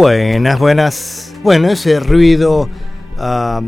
Buenas, buenas. Bueno, ese ruido a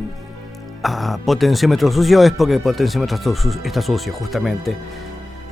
potenciómetro sucio es porque el potenciómetro está sucio, justamente.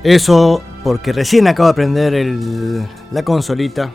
Eso porque recién acabo de prender la consolita,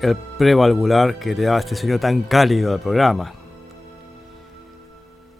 el prevalvular que le da este señor tan cálido al programa.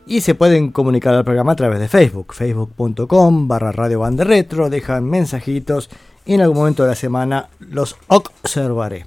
Y se pueden comunicar al programa a través de Facebook, facebook.com barra radio retro, dejan mensajitos y en algún momento de la semana los observaré.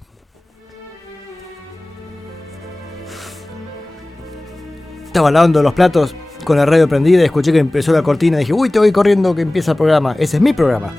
Estaba lavando los platos con la radio prendida y escuché que empezó la cortina. Dije, uy, te voy corriendo que empieza el programa. Ese es mi programa.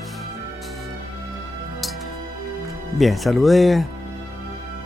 Bien, saludé.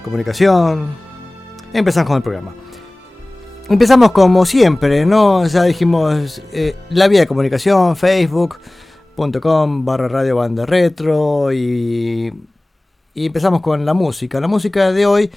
Comunicación. Empezamos con el programa. Empezamos como siempre, ¿no? Ya dijimos eh, la vía de comunicación, facebook.com barra radio banda retro y, y empezamos con la música. La música de hoy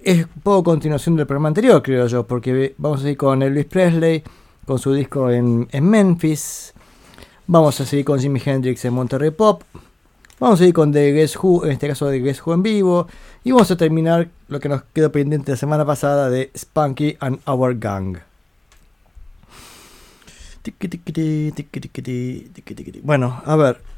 es un poco continuación del programa anterior, creo yo, porque vamos a ir con Elvis Presley, con su disco en, Memphis. Vamos a seguir con Jimi Hendrix en Monterrey Pop. Vamos a ir con The Guess Who, en este caso de Guess Who en vivo. Y vamos a terminar lo que nos quedó pendiente la semana pasada de Spunky and Our Gang. Bueno, a ver.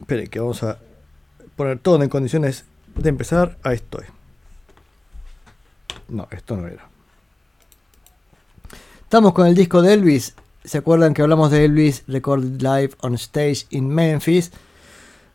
Espere que vamos a poner todo en condiciones de empezar. Ahí estoy. No, esto no era. Estamos con el disco de Elvis. ¿Se acuerdan que hablamos de Elvis Recorded Live on Stage in Memphis?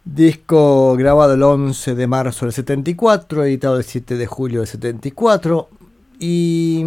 Disco grabado el 11 de marzo del 74, editado el 7 de julio del 74. Y,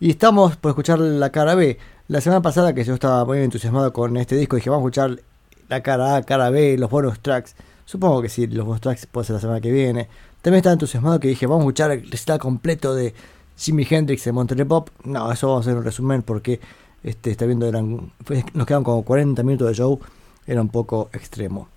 y estamos por escuchar la cara B. La semana pasada que yo estaba muy entusiasmado con este disco, dije vamos a escuchar la cara A, cara B, los bonus tracks. Supongo que sí, los bonus tracks puede ser la semana que viene. También estaba entusiasmado que dije, vamos a escuchar el recital completo de Jimi Hendrix de Monterrey Pop. No, eso vamos a hacer un resumen porque este, está viendo, eran, nos quedan como 40 minutos de show. Era un poco extremo.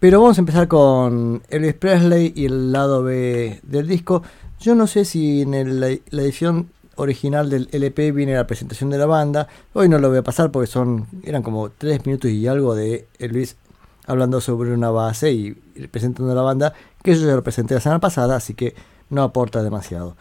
Pero vamos a empezar con Elvis Presley y el lado B del disco. Yo no sé si en la edición original del LP viene la presentación de la banda. Hoy no lo voy a pasar porque son eran como 3 minutos y algo de Elvis hablando sobre una base y presentando la banda que yo ya lo presenté la semana pasada, así que no aporta demasiado.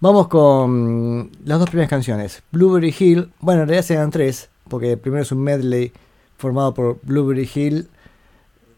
Vamos con las dos primeras canciones. Blueberry Hill, bueno, en realidad serán tres, porque primero es un medley formado por Blueberry Hill,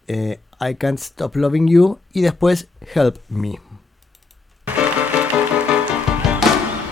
eh, I Can't Stop Loving You y después Help Me.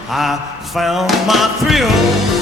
I found my thrill.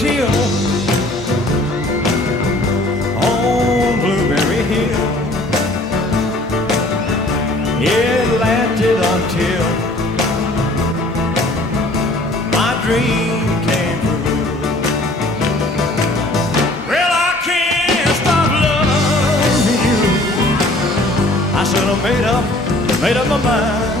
Made up my mind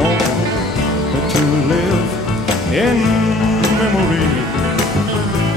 oh, to live in memory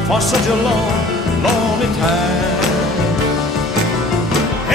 for such a long, lonely time.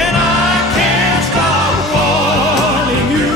And I can't stop wanting you.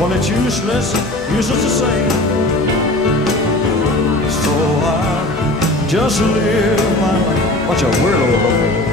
Well, it's useless, useless to say. So I just live my life. Watch a weirdo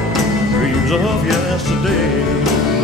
dreams of yesterday.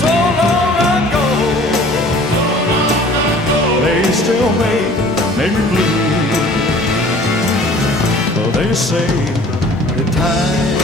So long ago, they still make me blue. But they say the time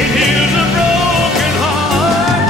it heals a broken heart.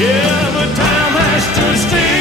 Yeah. made up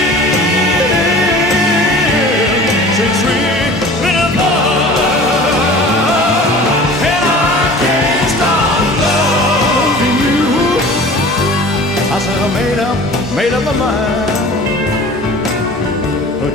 my mind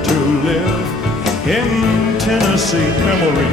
to live in Tennessee memory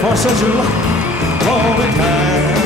for such a long, long time.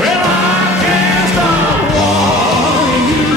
Well, I can't stop wanting you.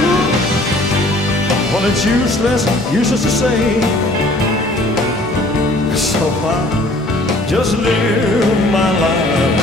Well, it's useless, useless to say. So I just live my life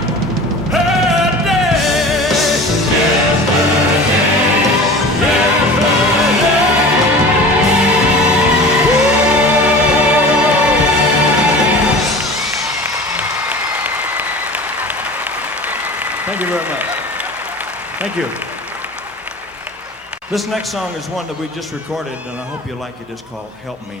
This next song is one that we just recorded, and I hope you like it. It's called Help Me.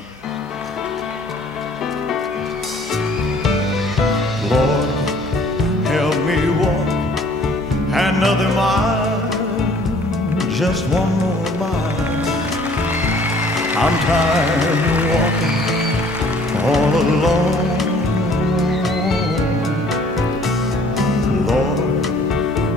Lord, help me walk another mile, just one more mile. I'm tired of walking all alone. Lord,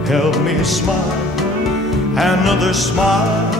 help me smile another smile,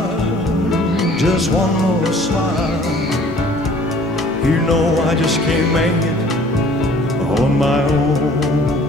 just one more smile. You know I just can't make it on my own.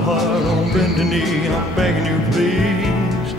Heart on bended knee, I'm begging you, please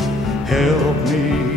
help me.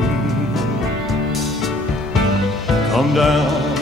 Come down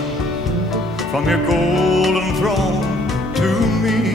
from your golden throne to me,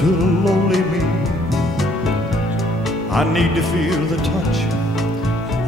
to lowly me. I need to feel the touch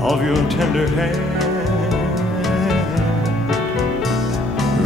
of your tender hand.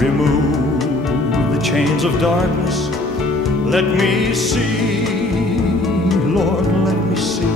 Remove the chains of darkness. Let me see, Lord, let me see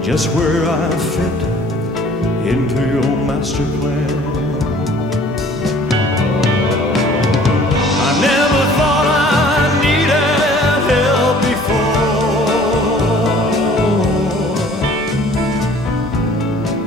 just where I fit into your master plan. I never thought I needed help before.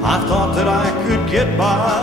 I thought that I could get by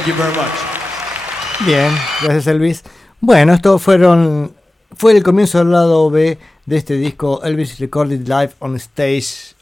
Thank you very much. Bien, gracias Elvis. Bueno, esto fueron fue el comienzo del lado B de este disco Elvis Recorded Live on Stage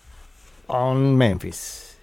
on Memphis.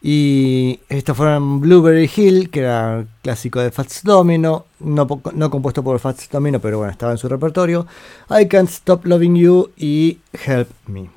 Y estos fueron Blueberry Hill, que era el clásico de Fats Domino, no compuesto por Fats Domino, pero bueno, estaba en su repertorio. I Can't Stop Loving You y Help Me.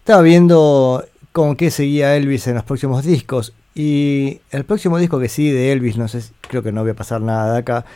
Estaba viendo con qué seguía Elvis en los próximos discos. Y el próximo disco que sigue de Elvis, no sé, creo que no voy a pasar nada de acá,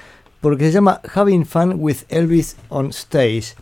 porque se llama Having Fun with Elvis on Stage,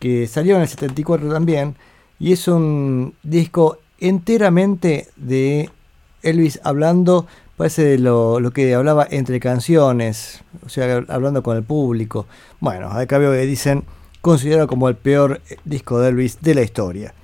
que salió en el 74 también, y es un disco enteramente de Elvis hablando, parece lo, lo que hablaba entre canciones, o sea, hablando con el público. Bueno, acá veo que dicen, considerado como el peor disco de Elvis de la historia.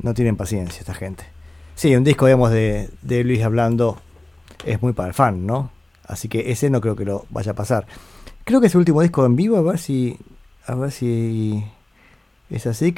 No tienen paciencia esta gente. Sí, un disco, digamos, de, Elvis hablando es muy para el fan, ¿no? Así que ese no creo que lo vaya a pasar. Creo que es el último disco en vivo, a ver si. A ver si. Es así.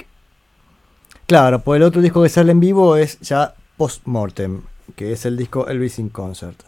Claro, pues el otro disco que sale en vivo es ya Postmortem, que es el disco Elvis in Concert.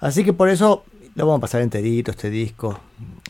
Así que por eso lo vamos a pasar enterito este disco.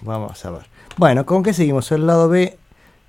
Vamos a ver. Bueno, ¿con qué seguimos? El lado B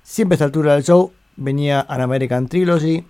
Siempre a esta altura del show venía An American Trilogy,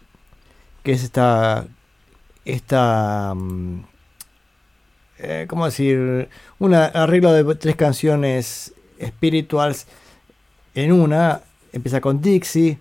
que es esta. esta mm, eh, ¿Cómo decir? Un arreglo de tres canciones spirituals en una. Empieza con Dixie,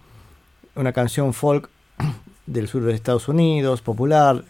una canción folk del sur de Estados Unidos, popular.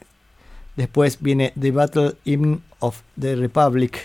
Después viene The Battle Hymn of the Republic,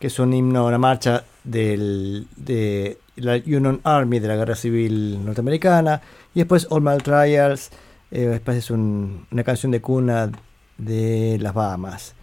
que es un himno, una marcha del, de la Union Army de la Guerra Civil Norteamericana. Y después All My Trials, eh, después es un- una canción de cuna de las Bahamas,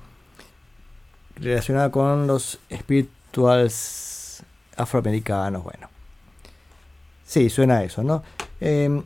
relacionada con los spirituals afroamericanos. Bueno, sí, suena eso, ¿no? Eh,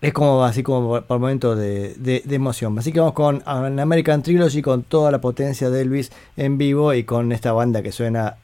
es como así como por, por momento de, de- de emoción. Así que vamos con An American Trilogy con toda la potencia de Elvis en vivo y con esta banda que suena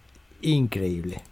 increíble.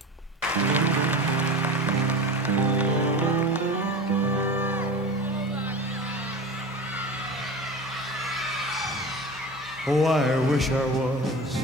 Oh, I wish I was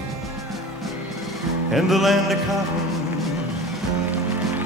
in the land of cotton.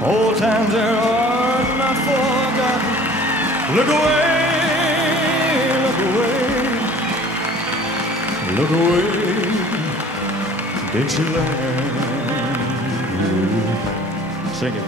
Old times there are not forgotten. Look away, look away, look away, Dixieland. Sing it.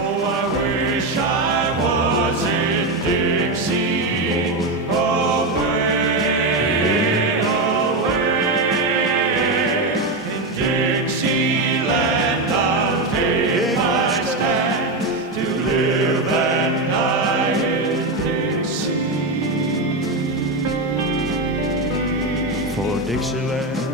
Oh, I wish I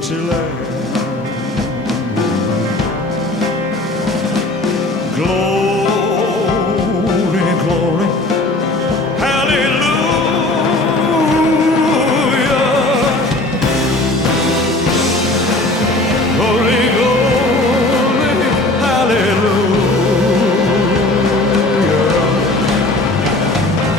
to love.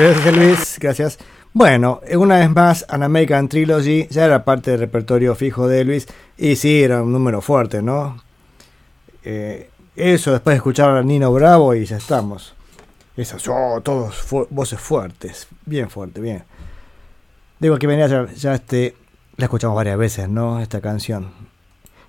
Gracias Elvis, gracias. Bueno, una vez más, An American Trilogy ya era parte del repertorio fijo de Elvis y sí, era un número fuerte, ¿no? Eh, eso después de escuchar a Nino Bravo y ya estamos. Esas, oh, todos voces fuertes, bien fuerte, bien. Digo que venía ya, este, la escuchamos varias veces, ¿no? Esta canción.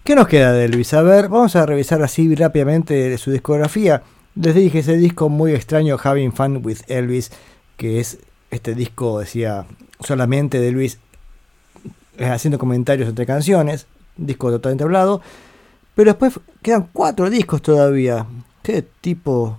¿Qué nos queda de Elvis? A ver, vamos a revisar así rápidamente su discografía. Les dije ese disco muy extraño, Having Fun with Elvis, que es este disco, decía, solamente de Elvis eh, haciendo comentarios entre canciones, disco totalmente hablado. Pero después quedan cuatro discos todavía. ¿Qué tipo?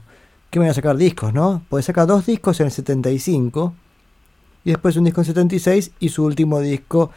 ¿Qué voy a sacar discos, no? Pues saca dos discos en el 75 y después un disco en el 76 y su último disco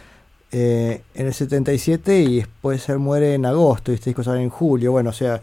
eh, en el 77 y después él muere en agosto y este disco sale en julio. Bueno, o sea,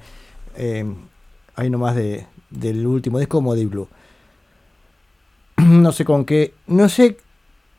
eh, hay nomás de, del último disco Modi Blue. No sé con qué, no sé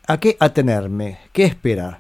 a qué atenerme, qué esperar.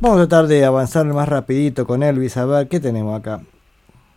Vamos a tratar de avanzar más rapidito con Elvis, a ver qué tenemos acá.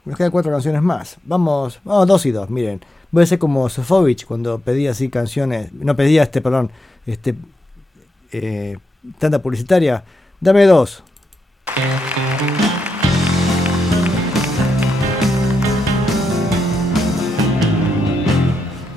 Nos quedan cuatro canciones más. Vamos, vamos dos y dos, miren. Voy a ser como Sofovich cuando pedía así canciones, no pedía este, perdón, este eh, publicitaria. Dame dos.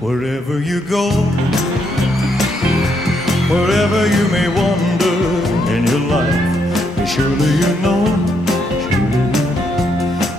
Wherever you go, wherever you may wander in your life, surely you know, surely you know,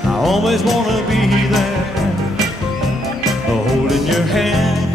I always want to be there, holding your hand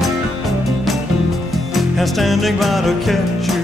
and standing by to catch you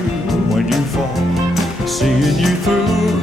when you fall, seeing you through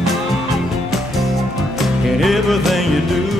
in everything you do.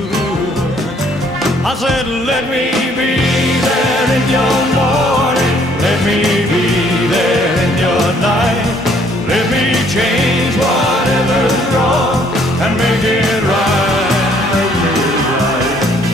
I said, let me be there in your morning. Let me be there in your night. Let me change whatever's wrong and make it right.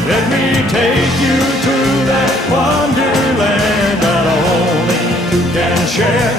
Let me take you to that wonderland that only you can share.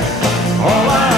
All I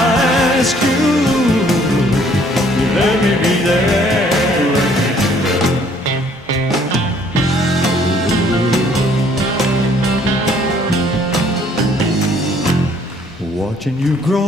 watching you grow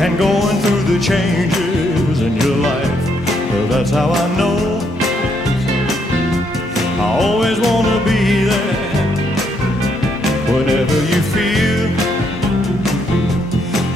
and going through the changes in your life. Well, that's how I know. I always want to be there whenever you feel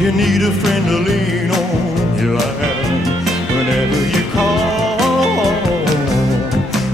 you need a friend to lean on. Here I am whenever you call.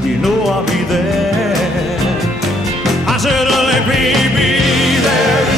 You know I'll be there. I said, let me be there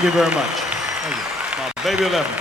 Thank you very much. Thank you. My baby left me.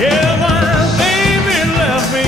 Yeah, my baby left me,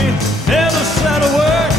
never said a word.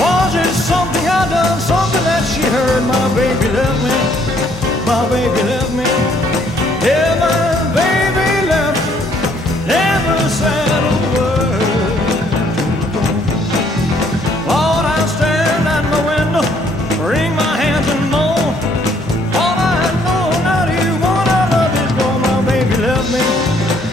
Was it something I done, something that she heard? My baby left me, my baby left me.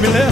me left.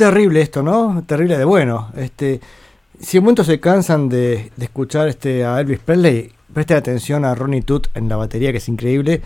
Terrible esto, ¿no? Terrible de bueno. Este, si en momentos se cansan de, de escuchar este, a Elvis Presley, presten atención a Ronnie Toot en la batería, que es increíble.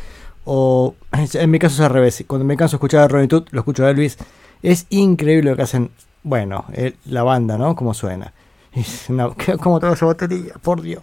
O en mi caso es al revés. Cuando me canso de escuchar a Ronnie Toot, lo escucho a Elvis. Es increíble lo que hacen, bueno, el- la banda, ¿no? Cómo suena. Como toda esa batería, por Dios.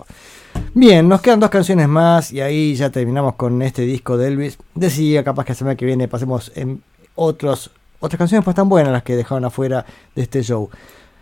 Bien, nos quedan dos canciones más y ahí ya terminamos con este disco de Elvis. Decía, capaz que la semana que viene pasemos en otros, otras canciones, pues tan buenas las que dejaron afuera de este show.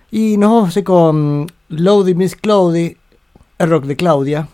Y nos vamos con Loady Miss Cloudy, el rock de Claudia.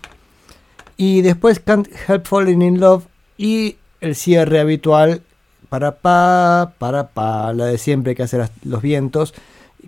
Y después Can't Help Falling in Love y el cierre habitual para pa, para pa, la de siempre que hace los vientos,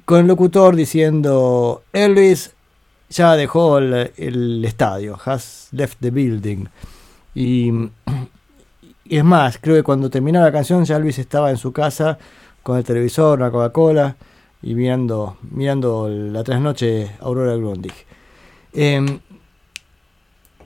con el locutor diciendo Elvis ya dejó el, el estadio, has left the building. Y, y es más, creo que cuando terminaba la canción ya Elvis estaba en su casa con el televisor, una Coca-Cola y mirando, mirando la trasnoche Aurora Grundig. Em,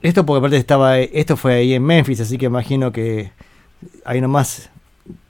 esto porque aparte estaba, esto fue ahí en Memphis, así que imagino que ahí nomás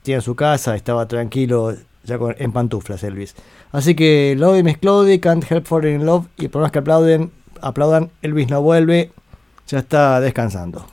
tiene su casa, estaba tranquilo ya con- en pantuflas Elvis. Así que Love Miss Can't Help Falling in Love y por más que aplauden, aplaudan, Elvis no vuelve, ya está descansando.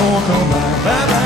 Don't come back, back,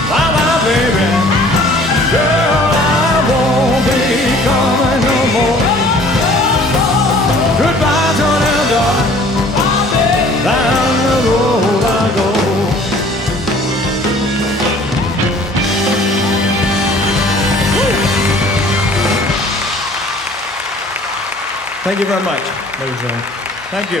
Thank you very much, ladies and gentlemen. Thank you.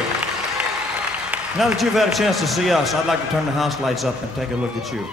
Now that you've had a chance to see us, I'd like to turn the house lights up and take a look at you.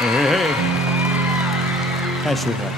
Hey, hey, hey. Hi, sweetheart.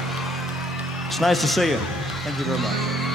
It's nice to see you. Thank you very much.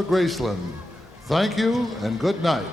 For Graceland. Thank you and good night.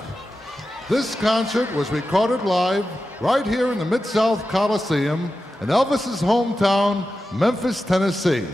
This concert was recorded live right here in the Mid South Coliseum in Elvis's hometown, Memphis, Tennessee.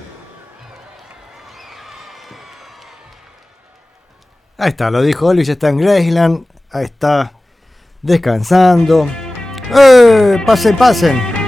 Ahí está, lo dijo Elvis, está en Graceland, ahí está descansando. ¡Eh! Pasen, pasen.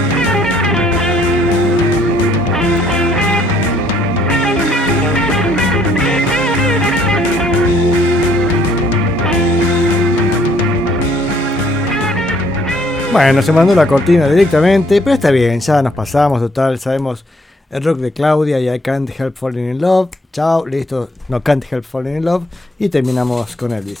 Bueno, se mandó la cortina directamente, pero está bien, ya nos pasamos, total, sabemos el rock de Claudia y I Can't Help Falling in Love. Chao, listo, no Can't Help Falling in Love. Y terminamos con Elvis.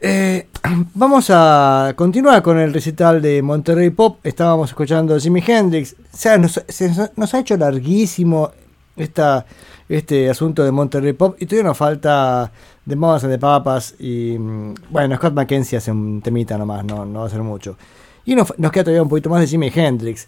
Eh, vamos a continuar con el recital de Monterrey Pop. Estábamos escuchando Jimi Hendrix. O sea, nos, se nos- nos ha hecho larguísimo esta, este asunto de Monterrey Pop. Y todavía nos falta Mamas and the Papas. Y mm, bueno, Scott McKenzie hace un temita nomás, no, no va a ser mucho. Y nos, queda todavía un poquito más de Jimi Hendrix.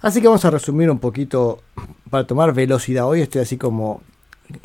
Así que vamos a resumir un poquito para tomar velocidad. Hoy estoy así como.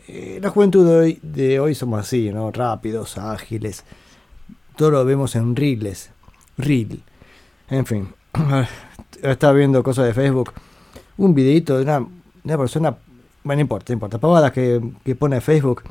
eh, la juventud de hoy, de hoy somos así, ¿no? Rápidos, ágiles. Todo lo vemos en reels. Reel. En fin. Estaba viendo cosas de Facebook. Un videito de una, de una persona. Bueno, no importa, importa. Pavadas que, que pone Facebook.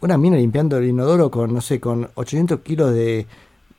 Una mina limpiando el inodoro con, no sé, con 800 kilos de.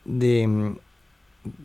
de mm,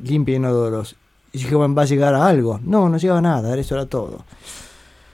limpia inodoros. Y dije, bueno, va a llegar a algo. No, no llegaba a nada, eso era todo.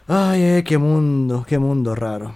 Ay, ay, qué mundo, qué mundo raro.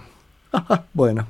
bueno,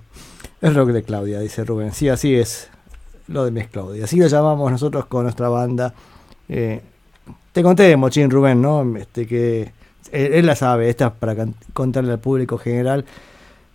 el rock de Claudia, dice Rubén. Sí, así es. lo de Miss Claudia. Así lo llamamos nosotros con nuestra banda. Eh, te conté Mochín Rubén, ¿no? Este, que él, él la sabe, esta es para contarle al público general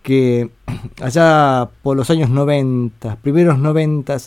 que allá por los años 90, primeros 90,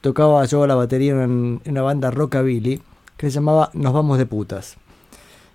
tocaba yo la batería en, una banda rockabilly que se llamaba Nos Vamos de Putas.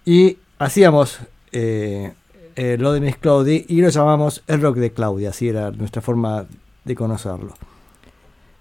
Y hacíamos eh, eh, lo de Claudia y lo llamamos el rock de Claudia, así era nuestra forma de conocerlo.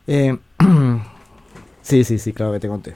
Eh, sí, sí, sí, claro que te conté.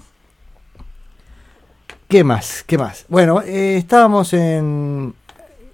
¿Qué más? ¿Qué más? Bueno, eh, estábamos en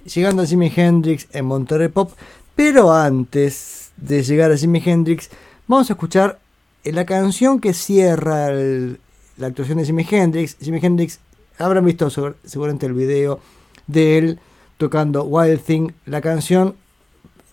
llegando a Jimi Hendrix en Monterrey Pop, pero antes de llegar a Jimi Hendrix, vamos a escuchar eh, la canción que cierra la actuación de Jimi Hendrix. Jimi Hendrix, habrán visto segur- seguramente el video de él tocando Wild Thing, la canción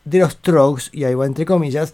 de los Strokes, y ahí va entre comillas,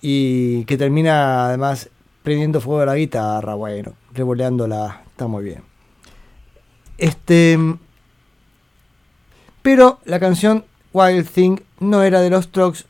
y que termina además prendiendo fuego a la guitarra, bueno, revoleándola, está muy bien. Este. Pero la canción Wild Thing no era de los Strokes,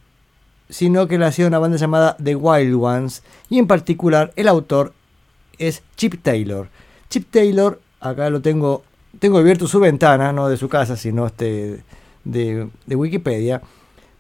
sino que la hacía una banda llamada The Wild Ones, y en particular el autor es Chip Taylor. Chip Taylor, acá lo tengo, tengo abierto su ventana, no de su casa, sino este de, Wikipedia.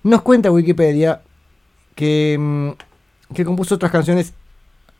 Nos cuenta Wikipedia que, mm, que compuso otras canciones,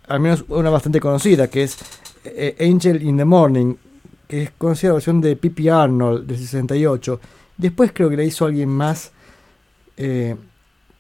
al menos una bastante conocida, que es eh, Angel in the Morning, que es conocida la versión de Pippi Arnold del 68. Después creo que la hizo alguien más, eh,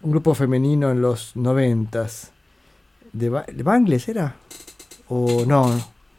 un grupo femenino en los 90s. ¿De, de Bangles era? O no.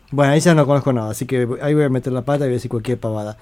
Bueno, ahí ya no conozco nada, así que ahí voy a meter la pata y voy a decir cualquier pavada.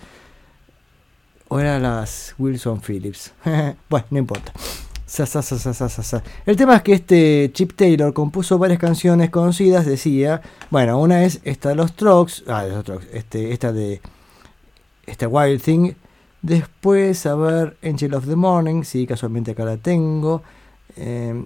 O eran las Wilson Phillips. bueno, no importa. El tema es que este Chip Taylor compuso varias canciones conocidas, decía. Bueno, una es esta de los Strokes. Ah, de los Strokes. Este, esta de. Esta Wild Thing. Después, a ver, Angel of the Morning. Sí, casualmente acá la tengo. Eh,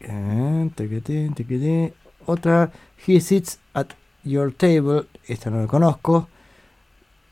eh. Otra, He Sits at Your Table. Esta no la conozco.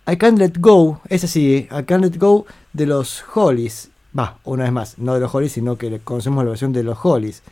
I Can't Let Go. Esa sí, I Can't Let Go de los Hollies. Va, una vez más, no de los Hollies, sino que conocemos la versión de los Hollies.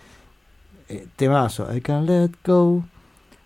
Eh, temazo, I Can't Let Go.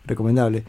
Recomendable.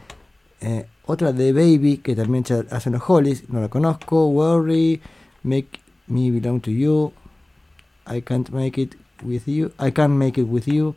Eh, otra de Baby, que también hacen los Hollies, no la conozco. Worry, Make Me Belong to You. I Can't Make It With You. I Can't Make It With You.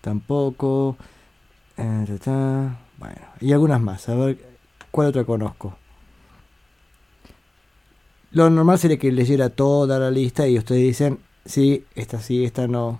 Tampoco. Eh. Bueno, y algunas más. A ver, ¿cuál otra conozco? Lo normal sería que leyera toda la lista y ustedes dicen, sí, esta sí, esta no.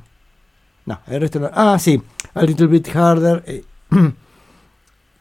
No, el resto no. Ah, sí, a little bit harder. eh,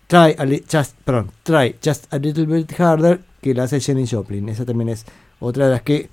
try, just, perdón, try just a little bit harder que la hace Jenny Joplin. Esa también es otra de las que,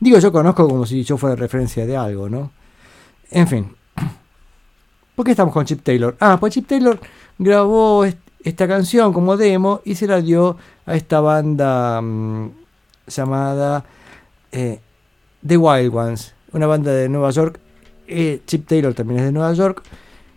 digo, yo conozco como si yo fuera referencia de algo, ¿no? En fin. ¿Por qué estamos con Chip Taylor? Ah, pues Chip Taylor grabó est- esta canción como demo y se la dio a esta banda mm, llamada eh, The Wild Ones, una banda de Nueva York. Eh, Chip Taylor también es de Nueva York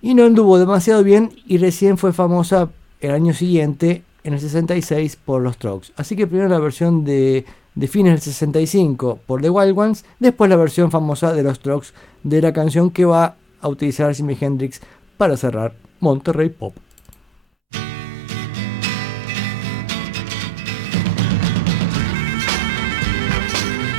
y no anduvo demasiado bien y recién fue famosa el año siguiente, en el 66, por los Strokes. Así que primero la versión de, de fines del 65 por The Wild Ones, después la versión famosa de los Strokes de la canción que va a utilizar Jimi Hendrix para cerrar Monterrey Pop.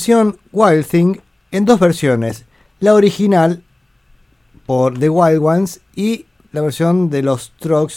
Canción Wild Thing en dos versiones. La original por The Wild Ones y la versión de los Strokes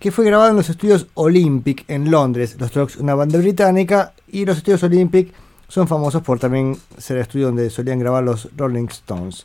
que fue grabada en los estudios Olympic en Londres. Los Strokes, una banda británica, y los estudios Olympic son famosos por también ser el estudio donde solían grabar los Rolling Stones.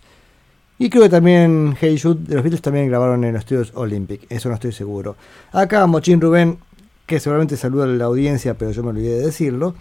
Y creo que también Hey Jude de los Beatles también grabaron en los estudios Olympic, eso no estoy seguro. Acá Mochín Rubén, que seguramente saluda a la audiencia, pero yo me olvidé de decirlo,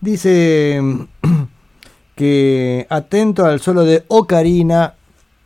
dice que atento al solo de Ocarina,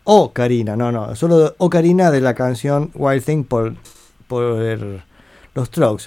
Ocarina, no, no, solo de Ocarina de la canción Wild Thing por, por los Strokes.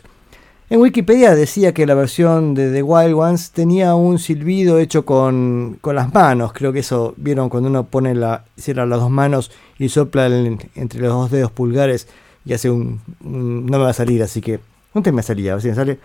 En Wikipedia decía que la versión de The Wild Ones tenía un silbido hecho con, con las manos. Creo que eso vieron cuando uno pone la, cierra las dos manos y sopla entre los dos dedos pulgares y hace un, un- No me va a salir, así que. No te me salía, a ver si me sale.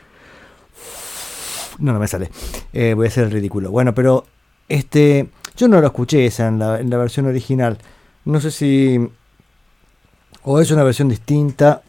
No, no me sale. Eh, voy a hacer el ridículo. Bueno, pero este. Yo no lo escuché esa en la, versión original. No sé si. O es una versión distinta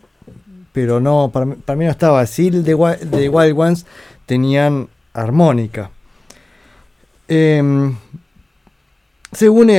pero no, para, mí- no estaba. Sí, de, de Wild Ones tenían armónica. A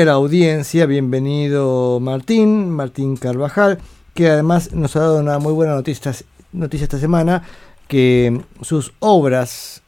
la audiencia, bienvenido Martín, Martín Carvajal, que además nos ha dado una muy buena noticia esta semana, que sus obras,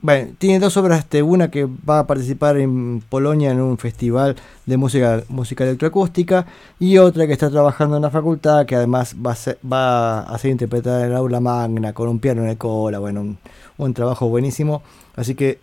bueno, tiene dos obras, de una que va a participar en Polonia en un festival de música, música electroacústica, y otra que está trabajando en la facultad, que además va a ser, va a ser interpretada en el aula magna, con un piano en el cola, bueno, un, un trabajo buenísimo. Así que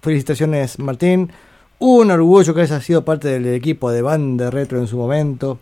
felicitaciones Martín, un orgullo que hayas sido parte del equipo de banda retro en su momento.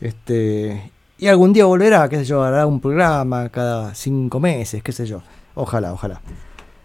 Este, y algún día volverá, qué sé yo, hará un programa cada cinco meses, qué sé yo. Ojalá, ojalá.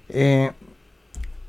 Eh,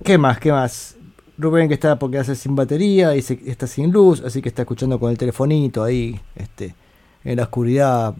¿Qué más? ¿Qué más? Rubén que está porque hace sin batería y se- está sin luz, así que está escuchando con el telefonito ahí, este, en la oscuridad,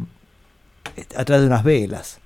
atrás de unas velas.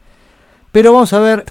Pero vamos a ver,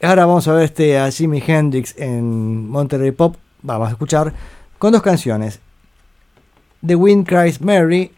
ahora vamos a ver este a Jimi Hendrix en Monterrey Pop, vamos a escuchar con dos canciones. The Wind Cries Mary,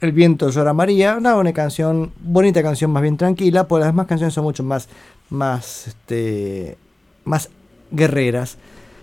El viento llora María, una buena canción, bonita canción más bien tranquila, porque las demás canciones son mucho más, más, este, más guerreras.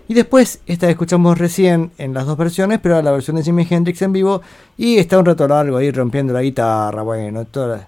Y después, esta escuchamos recién en las dos versiones, pero la versión de Jimi Hendrix en vivo. Y está un rato largo ahí rompiendo la guitarra, bueno, toda,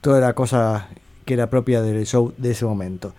toda la cosa que era propia del show de ese momento.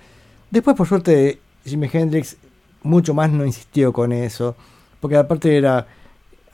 Después, por suerte, Jimi Hendrix mucho más no insistió con eso, porque aparte era.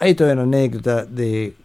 Hay toda una anécdota de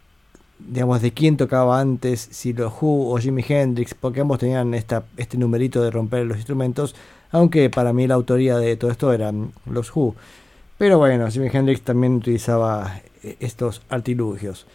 digamos, de quién tocaba antes, si los Who o Jimi Hendrix, porque ambos tenían esta, este numerito de romper los instrumentos, aunque para mí la autoría de todo esto eran los Who. Pero bueno, Jimi Hendrix también utilizaba eh, estos artilugios.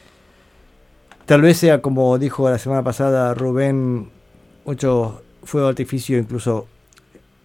Tal vez sea como dijo la semana pasada Rubén, mucho fuego de artificio incluso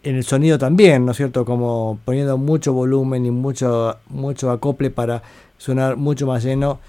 en el sonido también, ¿no es cierto? Como poniendo mucho volumen y mucho, mucho acople para sonar mucho más lleno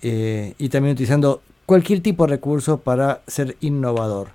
eh, y también utilizando cualquier tipo de recurso para ser innovador.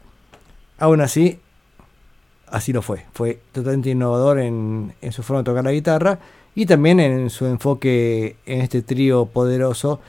Aún así, así lo fue. Fue totalmente innovador en, en su forma de tocar la guitarra y también en su enfoque en este trío poderoso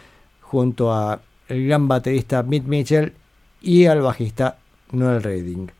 junto a el gran baterista Mick Mitchell y al bajista Noel Redding.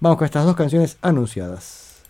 Vamos con estas dos canciones anunciadas.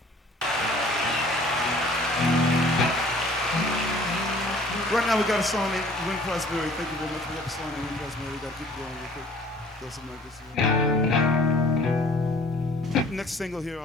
Next single here.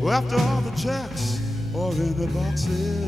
Well, after all the checks are in the boxes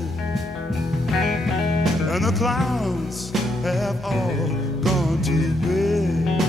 and the clowns have all gone to bed.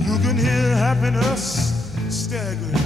You can hear happiness staggering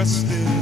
Rested.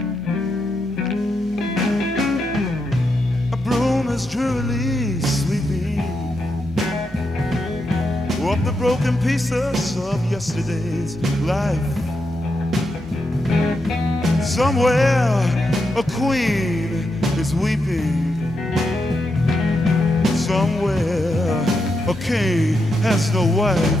No wife.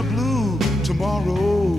A blue tomorrow.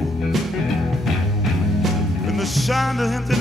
And the shine of emptiness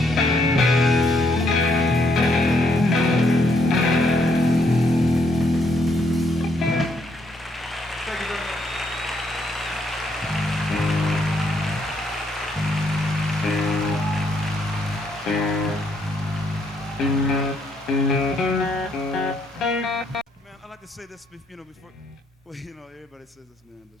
know, before, well, you know, everybody says this, man, but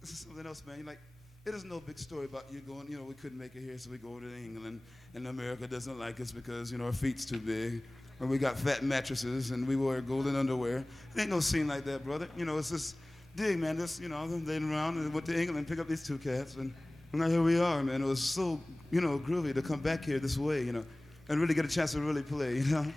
this is something else, man. You're like, it is no big story about you going, you know, we couldn't make it here, so we go to England, and America doesn't like us because, you know, our feet's too big, or we got fat mattresses, and we wear golden underwear. It ain't no scene like that, brother. You know, it's just, dig, man, just, you know, laying around and went to England and picked up these two cats, and now here we are, man. It was so, you know, groovy to come back here this way, you know. and really get a chance to really play, you know?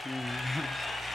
Mm.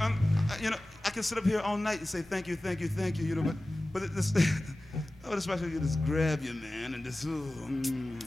Um, I- you know, I can sit up here all night and say thank you, thank you, thank you, you know, but but this, I would especially just grab you, man, and just ooh, mm,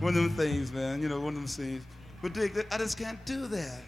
one of them things, man, you know, one of them things. But Dick, I just can't do that.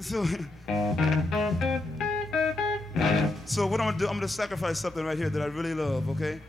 So, so what I'm gonna do, I'm gonna sacrifice something right here that I really love, okay?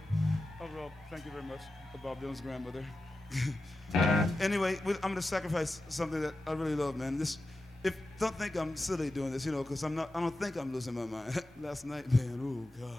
Oh, Rob, thank you very much, Bob Dylan's grandmother. anyway, I'm gonna sacrifice something that I really love, man. This, if don't think I'm silly doing this, you know, because I'm not. I don't think I'm losing my mind. Last night, man. Oh God.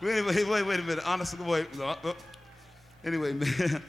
Wait, wait, wait, wait a minute. Honestly, wait. uh. Anyway, man.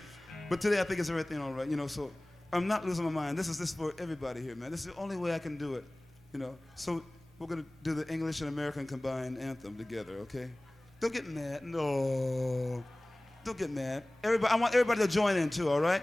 but today I think it's everything all right, you know. So I'm not losing my mind. This is this for everybody here, man. This is the only way I can do it, you know. So we're gonna do the English and American combined anthem together, okay? Don't get mad. No. Don't get mad. Everybody, I want everybody to join in too, all right?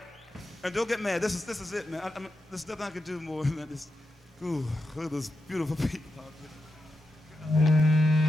And don't get mad. This is this is it, man. I, I'm, there's nothing I can do more, man. This, ooh, look at those beautiful people out there.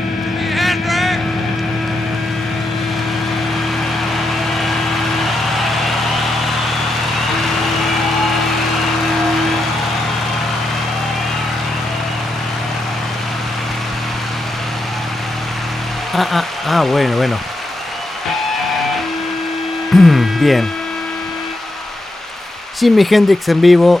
Jimi Hendrix en vivo.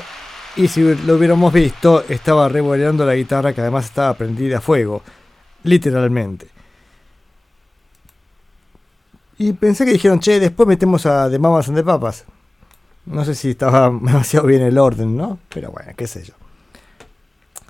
Y si lo hubiéramos visto, estaba revoleando la guitarra que además estaba prendida a fuego. Literalmente. Y pensé que dijeron, che, después metemos a The Mamas and the Papas. No sé si estaba demasiado bien el orden, ¿no? Pero bueno, qué sé yo.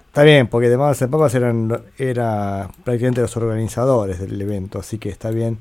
Está bien, porque The Mamas and the Papas eran era prácticamente los organizadores del evento, así que está bien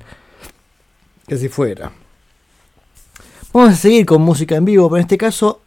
que así fuera. Vamos a seguir con música en vivo, pero en este caso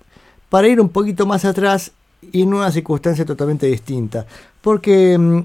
para ir un poquito más atrás y en una circunstancia totalmente distinta. Porque mm,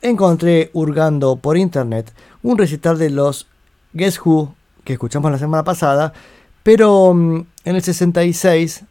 encontré hurgando por internet un recital de los Guess Who que escuchamos la semana pasada, pero mm, en el 66,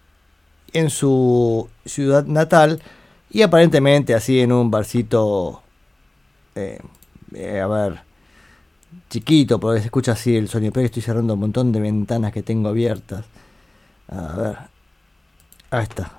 en su ciudad natal, Y aparentemente así en un barcito, eh, eh, a ver, chiquito, porque se escucha así el sonido, pero estoy cerrando un montón de ventanas que tengo abiertas. A ver, ahí está.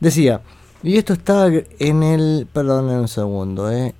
Decía, y esto está en el, perdón un segundo, eh.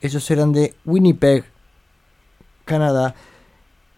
Ellos eran de Winnipeg, Canadá.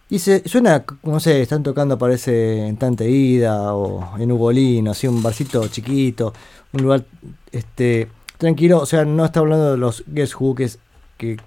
Y se suena, no sé, están tocando parece en Tante Ida o en Ugolín, así un barcito chiquito, un lugar este tranquilo, o sea, no está hablando de los Guess Who que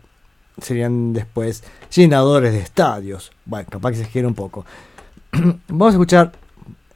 serían después llenadores de estadios. Bueno, capaz que se quiere un poco. Vamos a escuchar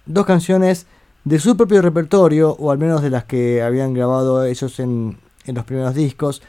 dos canciones de su propio repertorio, o al menos de las que habían grabado ellos en, en los primeros discos.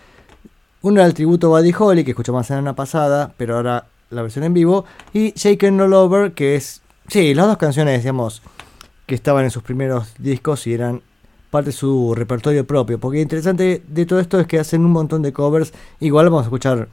Uno era el tributo Buddy Holly, que escuchamos la semana pasada, pero ahora la versión en vivo. Y Shaken All Over, que es. Sí, las dos canciones, digamos, que estaban en sus primeros discos y eran parte de su repertorio propio. Porque lo interesante de todo esto es que hacen un montón de covers. Igual vamos a escuchar.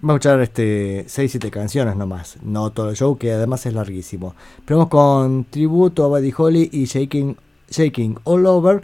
Vamos a escuchar este 6-7 canciones nomás, no todo el show, que además es larguísimo. Pero vamos con tributo a Buddy Holly y Shaking, Shaking All Over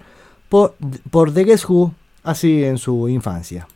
por, por The Guess Who, así en su infancia.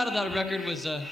Side of that record was uh,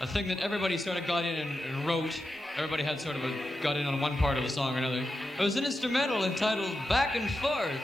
a thing that everybody sort of got in and, and wrote. Everybody had sort of a, got in on one part of a song or another. It was an instrumental entitled Back and Forth.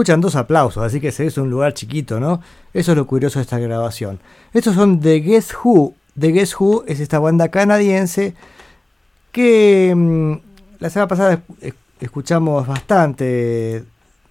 Escuchan dos aplausos, así que se es un lugar chiquito, ¿no? Eso es lo curioso de esta grabación. Estos son The Guess Who. The Guess Who es esta banda canadiense que mm, la semana pasada es- escuchamos bastante,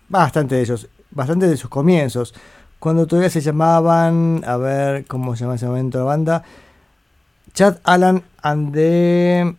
bastante de ellos, bastante de sus comienzos, cuando todavía se llamaban, a ver cómo se llama ese momento la banda, Chad Allen and the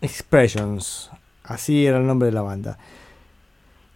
Expressions, así era el nombre de la banda.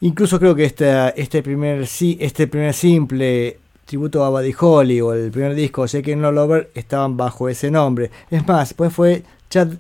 Incluso creo que este, este, primer, este primer simple tributo a Buddy Holly o el primer disco Shake No Lover estaban bajo ese nombre. Es más, después fue Chad,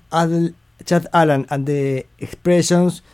Chad Allen and the Expressions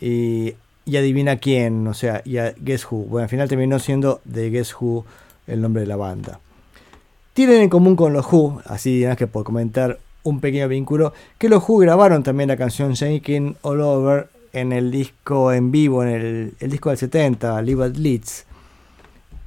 y, y adivina quién, o sea, y a Guess Who. Bueno, al final terminó siendo The Guess Who el nombre de la banda. Tienen en común con los Who, así más que por comentar un pequeño vínculo, que los Who grabaron también la canción Shaking All Over en el disco en vivo, en el, el disco del 70, Live at Leeds.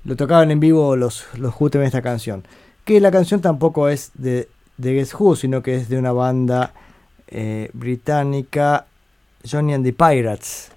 Lo tocaban en vivo los, los Who esta canción. Que la canción tampoco es de, de Guess Who, sino que es de una banda eh, británica, Johnny and the Pirates.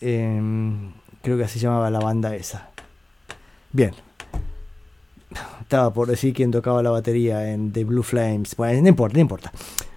Em, creo que así llamaba la banda esa. Bien. Estaba por decir quién tocaba la batería en The Blue Flames. Bueno, no importa, no importa.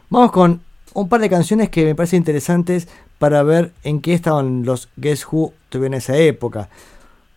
Vamos con un par de canciones que me parecen interesantes para ver en qué estaban los Guess Who en esa época.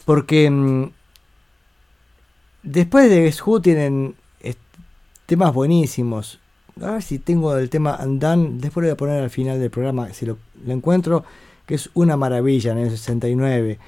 Porque mm, después de Guess Who tienen temas buenísimos. A ver si tengo el tema Undone. Después lo voy a poner al final del programa si lo, lo encuentro. Que es una maravilla en el 69.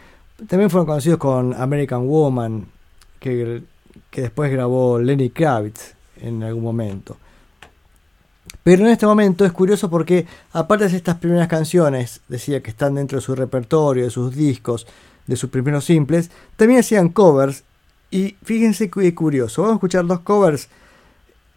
También fueron conocidos con American Woman. Que, que después grabó Lenny Kravitz en algún momento. Pero en este momento es curioso porque, aparte de estas primeras canciones, decía que están dentro de su repertorio, de sus discos, de sus primeros simples, también hacían covers. Y fíjense qué curioso, vamos a escuchar dos covers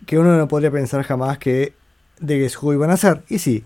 que uno no podría pensar jamás que de Guess Who iban a hacer. Y sí,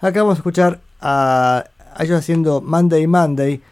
acá vamos a escuchar a, a ellos haciendo Monday Monday,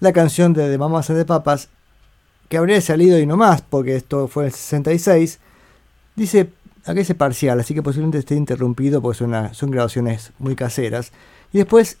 la canción de The Mamas and the Papas, que habría salido y no más, porque esto fue en el 66. Dice, acá dice parcial, así que posiblemente esté interrumpido porque son, son grabaciones muy caseras. Y después,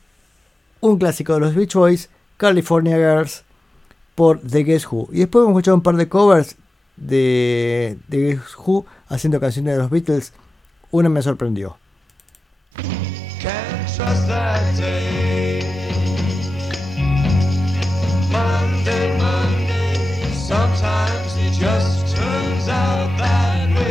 un clásico de los Beach Boys, California Girls, por The Guess Who. Y después vamos a escuchar un par de covers de, de Guess Who haciendo canciones de los Beatles. Una me sorprendió.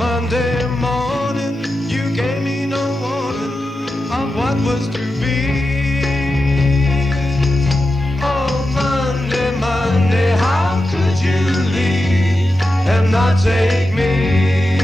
Monday morning, you gave me no warning of what was to be. Oh, Monday, Monday, how could you leave and not take me?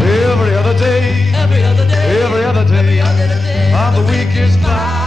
Every other day, every other day, every other day, every other day of the week is by.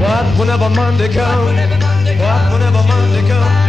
But whenever Monday comes, what? Whatever mind to come.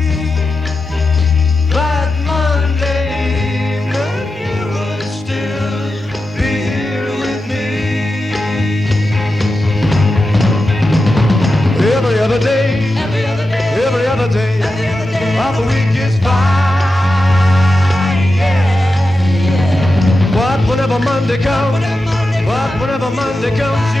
there comes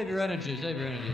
save your energy, save your energy.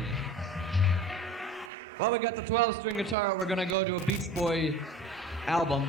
Well, we got the 12 string guitar. We're going to go to a Beach Boy album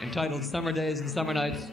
entitled Summer Days and Summer Nights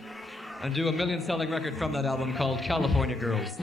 and do a million selling record from that album called California Girls.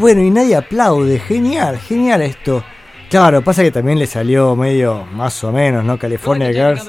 Bueno, y nadie aplaude. Genial, genial esto. Claro, pasa que también le salió medio más o menos, ¿no? California Girls.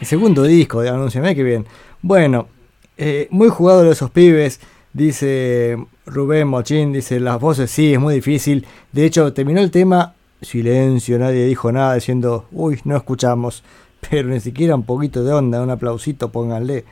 El segundo disco de Anuncio, mirá que bien. Bueno, eh, muy jugado de esos pibes, dice Rubén Mochín, dice las voces sí, es muy difícil. De hecho, terminó el tema, silencio, nadie dijo nada, diciendo, uy, no escuchamos. Pero ni siquiera un poquito de onda, un aplausito, pónganle.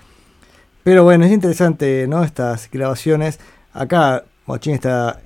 Pero bueno, es interesante, ¿no? Estas grabaciones. Acá Mochín está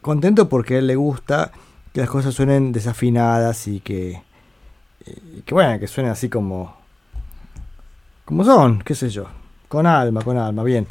contento porque a él le gusta que las cosas suenen desafinadas y que, que bueno, que suenen así como como son, qué sé yo. Con alma, con alma, bien.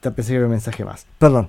Te pensé que había un mensaje más. Perdón.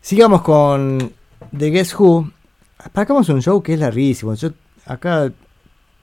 Sigamos con The Guess Who. Acabamos un show que es larguísimo. Yo acá,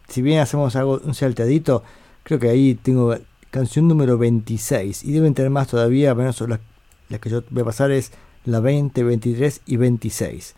si bien hacemos algo, un salteadito, creo que ahí tengo canción número 26. Y deben tener más todavía, menos la, la que yo voy a pasar es la 20, 23 y 26.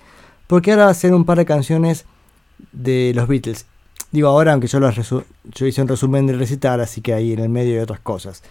Porque ahora va un par de canciones de los Beatles. Digo ahora, aunque yo hice un resumen del recital, así que ahí en el medio hay otras cosas.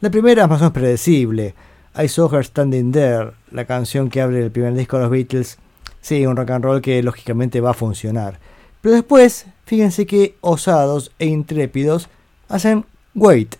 La primera es más o menos predecible. I Saw Her Standing There, la canción que abre el primer disco de los Beatles. Sí, un rock and roll que lógicamente va a funcionar. Pero después, fíjense que osados e intrépidos hacen Wait,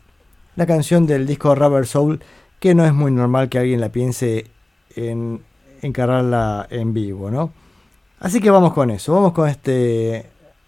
la canción del disco Rubber Soul, que no es muy normal que alguien la piense en encararla en vivo, ¿no? Así que vamos con eso, vamos con este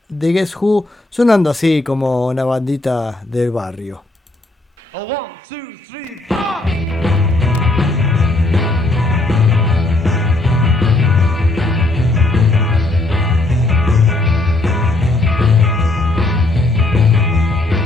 de Guess Who, sonando así como una bandita del barrio. Four.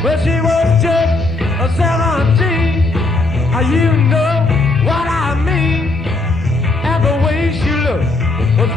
Well, she a you know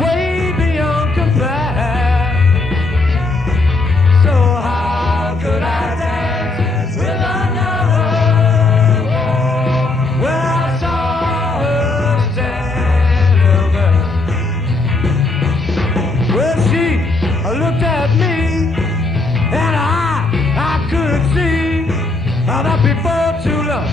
was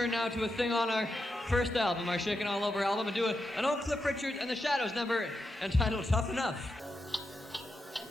turn now to a thing on our first album, our Shaking All Over album, and do a, an old Cliff Richard and the Shadows number entitled Tough Enough.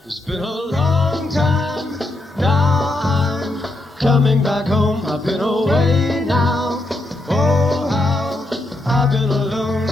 It's been a long time. Now I'm coming back home. I've been away now. Oh, how I've been alone.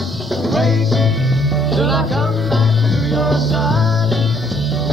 Wait till I come back to your side.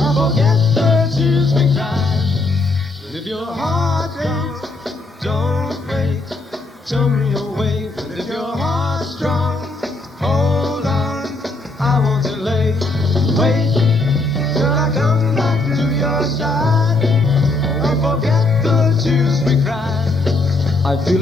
I forget the tears we cried. If your heart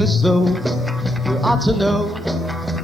as though you ought to know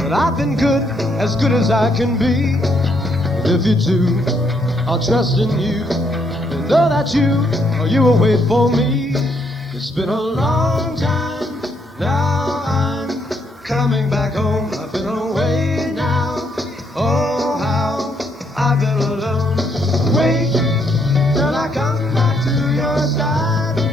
that I've been good, as good as I can be. And if you do, I'll trust in you. And know that you, or you will wait for me. It's been a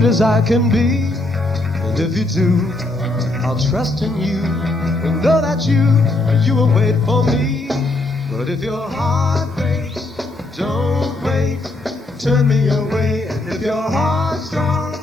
good as I can be. And if you do, I'll trust in you and know that you, you will wait for me. But if your heart breaks, don't wait, turn me away. And if your heart's strong,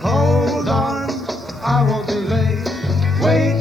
hold on, I won't delay. Wait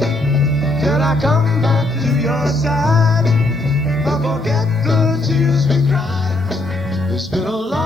till I come back to your side. I forget the tears we cried. It's been a long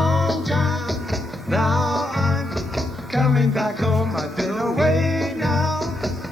back home. I've been away now.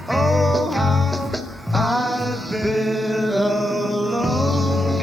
Oh, how I've been alone.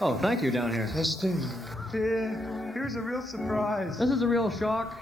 Oh, thank you down here. Testing. Here's a real surprise. This is a real shock.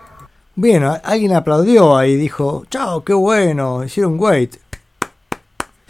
Bien, alguien aplaudió ahí, dijo, chao, qué bueno, hicieron wait.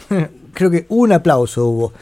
Creo que un aplauso hubo.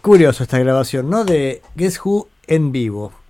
Curioso esta grabación, ¿no? De Guess Who en vivo.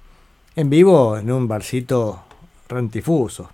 En vivo en un barcito rentifuso.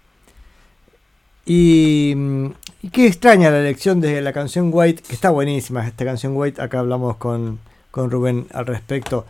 Y, mm, y qué extraña la elección de la canción White, que está buenísima esta canción White, acá hablamos con, con Rubén al respecto.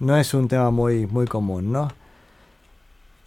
No es un tema muy, muy común, ¿no?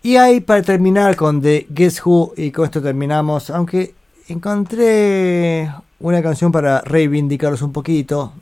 Y ahí para terminar con The Guess Who, y con esto terminamos, aunque encontré una canción para reivindicarlos un poquito,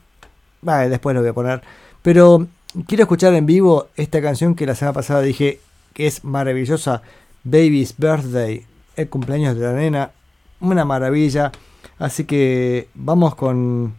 vale, después lo voy a poner, pero quiero escuchar en vivo esta canción que la semana pasada dije que es maravillosa, Baby's Birthday, el cumpleaños de la nena, una maravilla, así que vamos con,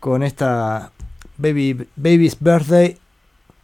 con esta Baby, Baby's Birthday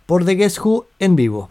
por The Guess Who en vivo.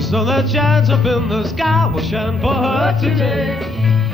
So the giants up in the sky will shine for her today.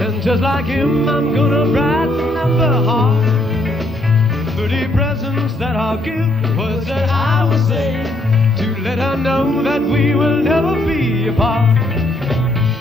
And just like him, I'm gonna brighten up the heart. Thirty presents that I'll give, words that I will say to let her know that we will never be apart.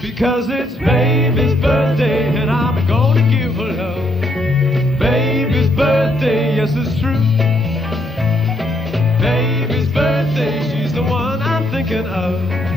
Because it's baby's birthday and I'm gonna give her love. Baby's birthday, yes, it's true. Baby's birthday, she's the one I'm thinking of.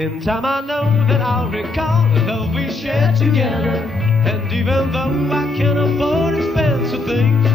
In time I know that I'll recall the love we shared together. And even though I can't afford expensive things,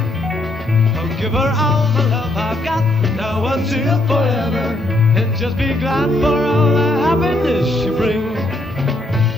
I'll give her all the love I've got now until forever. And just be glad for all the happiness she brings.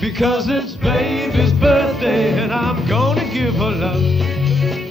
Because it's baby's birthday and I'm gonna give her love.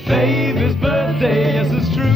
Baby's birthday, yes it's true.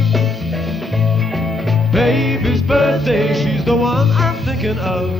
Baby's birthday, she's the one I'm thinking of.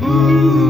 Ooh.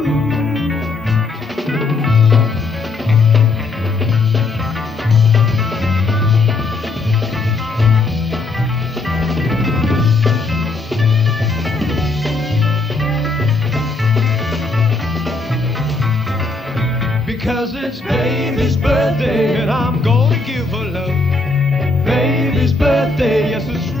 Because it's baby's birthday and I'm gonna give her love. Baby's birthday, yes it's true.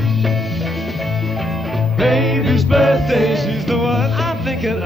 baby's birthday. She's the one I'm thinking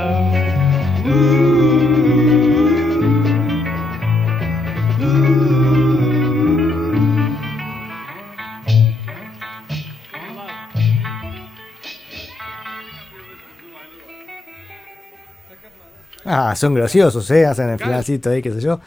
Ah, son graciosos, ¿eh? Hacen el finalcito ahí, qué sé yo.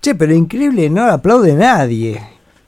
Che, pero increíble, no aplaude nadie.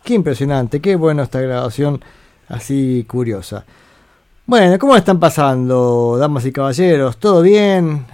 Qué impresionante, qué bueno esta grabación así curiosa. Bueno, ¿cómo están pasando, damas y caballeros? ¿Todo bien?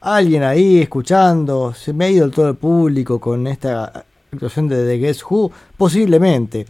¿Alguien ahí escuchando? ¿Se me ha ido todo el público con esta actuación de The Guess Who? Posiblemente.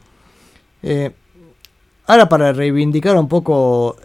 Eh, ahora para reivindicar un poco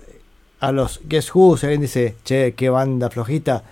a los Guess Who, si alguien dice, che, qué banda flojita,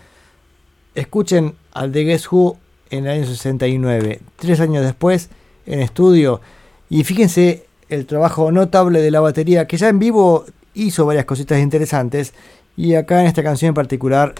escuchen al de Guess Who en el año 69, tres años después, en estudio, y fíjense el trabajo notable de la batería, que ya en vivo hizo varias cositas interesantes, y acá en esta canción en particular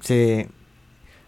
se,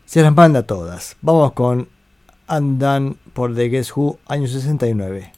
se las manda todas. Vamos con Undone por The Guess Who, año 69.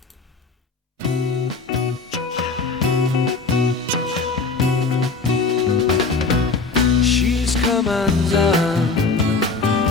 She's come undone.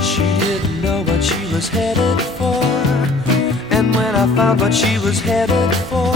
She didn't know what she was headed for. And when I found what she was headed for,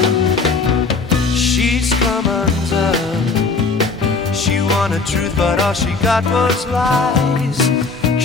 wanted truth, but all she got was lies.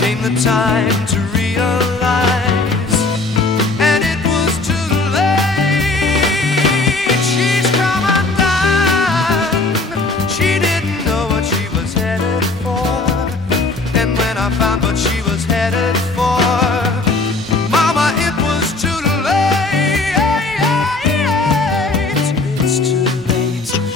Came the time to realize.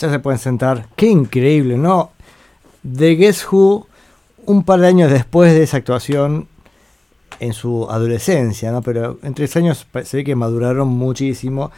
Ya se pueden sentar. Qué increíble, ¿no? The Guess Who, un par de años después de esa actuación en su adolescencia, ¿no? Pero en tres años se ve que maduraron muchísimo.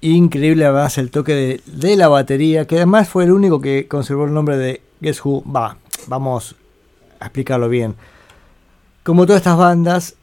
Increíble además el toque de, de la batería, que además fue el único que conservó el nombre de Guess Who. Va, vamos a explicarlo bien. Como todas estas bandas,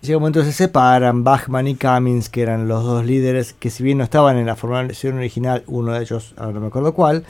llega un momento que se separan, Bachman y Cummins, que eran los dos líderes, que si bien no estaban en la formación original, uno de ellos, ahora no me acuerdo cuál,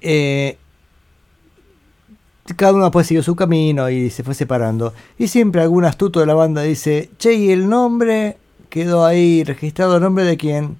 eh, cada uno después siguió su camino y se fue separando. Y siempre algún astuto de la banda dice, che, y el nombre quedó ahí registrado, el nombre de quién.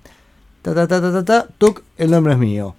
Ta, ta, ta, ta, ta, ta, tuc, el nombre es mío.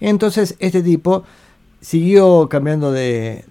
Entonces este tipo siguió cambiando de,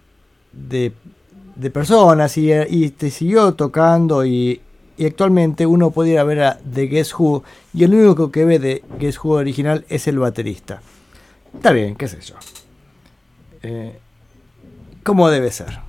de personas y, y te siguió tocando y, y actualmente uno puede ir a ver a The Guess Who y el único que ve de Guess Who original es el baterista. Está bien, qué sé yo. Eh, ¿Cómo debe ser?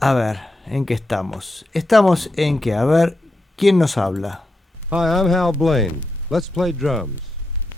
A ver, ¿en qué estamos? Estamos en que, a ver, ¿quién nos habla? Hi, I'm Hal Blaine. Let's play drums.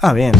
Ah, bien.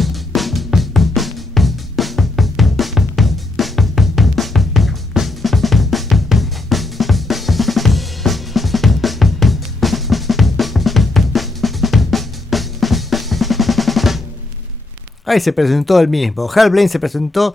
Ahí se presentó el mismo. Hal Blaine se presentó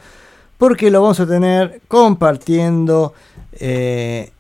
porque lo vamos a tener compartiendo eh,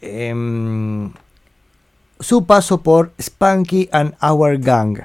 em, su paso por Spunky and Our Gang.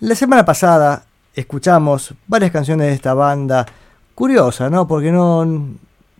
La semana pasada escuchamos varias canciones de esta banda. Curiosa, ¿no? Porque no.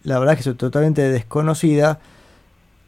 La verdad es que es totalmente desconocida.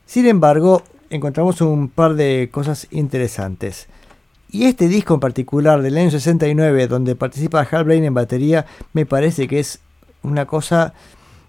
Sin embargo, encontramos un par de cosas interesantes. Y este disco en particular del año 69, donde participa Hal Blaine en batería, me parece que es una cosa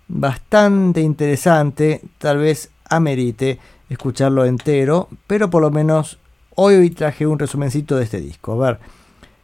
bastante interesante. Tal vez amerite escucharlo entero, pero por lo menos hoy traje un resumencito de este disco. A ver,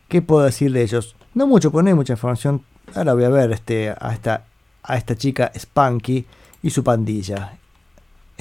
¿qué puedo decir de ellos? No mucho, pues no hay mucha información. Ahora voy a ver este, a, esta, a esta chica Spunky y su pandilla.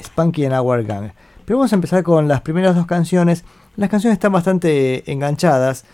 Spunky and Our Gang. Pero vamos a empezar con las primeras dos canciones. Las canciones están bastante enganchadas.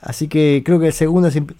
Así que creo que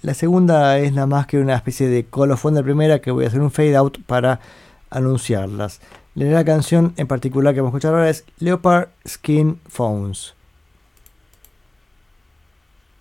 la segunda es nada más que una especie de colofón de la primera que voy a hacer un fade out para anunciarlas. La canción en particular que vamos a escuchar ahora es Leopard Skin Phones.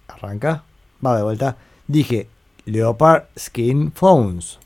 Arranca. Va de vuelta. Dije Leopard Skin Phones.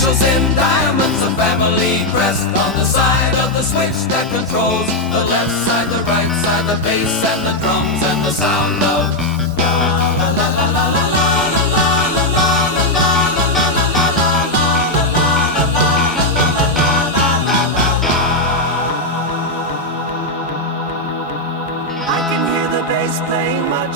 Initials in diamonds, a family crest. On the side of the switch that controls the left side, the right side, the bass and the drums and the sound of la la la la la la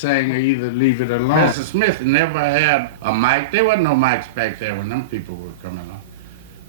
to sing or either leave it alone. Mr. Smith never had a mic. There wasn't no mics back there when them people were coming on.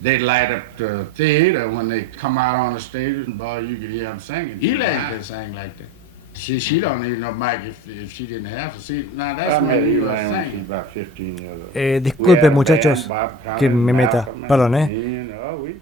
They light up the theater when they come out on the stage, and boy, you could hear them singing. Eli could sing like that. She she don't need no mic if, if she didn't have to. See, now that's met you Eli were when she was singing. about 15 years old. Eh, a muchachos que me meta, perdón, eh.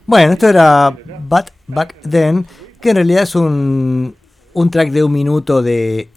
Bueno, esto era But Back Then, que en realidad es un, un track de un minuto de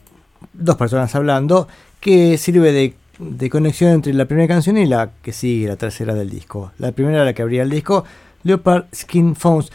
dos personas hablando, que sirve de, de conexión entre la primera canción y la que sigue, la tercera del disco. La primera era la que abría el disco, Leopard Skin Phones.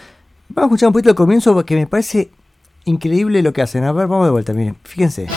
Vamos a escuchar un poquito el comienzo porque me parece increíble lo que hacen. A ver, vamos de vuelta, miren, fíjense.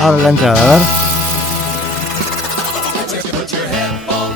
Ahora la entrada, a ver.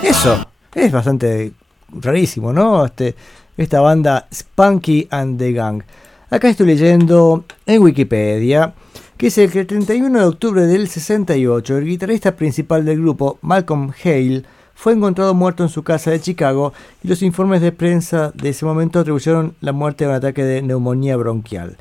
Eso, es bastante rarísimo, ¿no? Este, esta banda Spunky and the Gang. Acá estoy leyendo en Wikipedia que dice que el 31 de octubre del 68 el guitarrista principal del grupo, Malcolm Hale, fue encontrado muerto en su casa de Chicago y los informes de prensa de ese momento atribuyeron la muerte a un ataque de neumonía bronquial.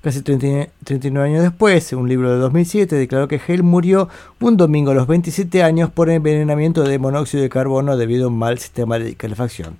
Casi 30 39 años después, un libro de 2007 declaró que Hale murió un domingo a los 27 años por envenenamiento de monóxido de carbono debido a un mal sistema de calefacción.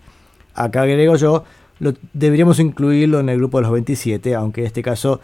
Acá agrego yo, lo, deberíamos incluirlo en el grupo de los 27, aunque en este caso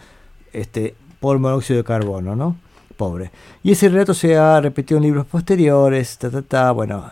este, por monóxido de carbono, ¿no? Pobre. Y ese relato se ha repetido en libros posteriores, ta, ta, ta, bueno,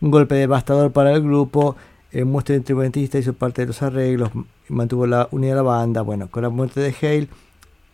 un golpe devastador para el grupo, el muestra instrumentista hizo parte de los arreglos, mantuvo la unidad de la banda, bueno, con la muerte de Hale,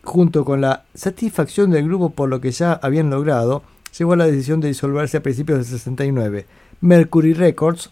junto con la satisfacción del grupo por lo que ya habían logrado, llegó a la decisión de disolverse a principios del 69. Mercury Records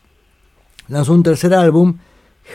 lanzó un tercer álbum,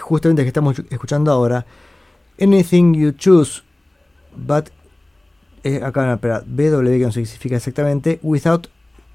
justamente que estamos escuchando ahora, Anything You Choose, but eh, acá no, espera, BW que no significa exactamente, Without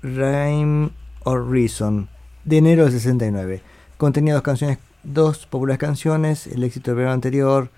Rhyme or Reason, de enero del 69. Contenía dos canciones, dos populares canciones, el éxito del verano anterior,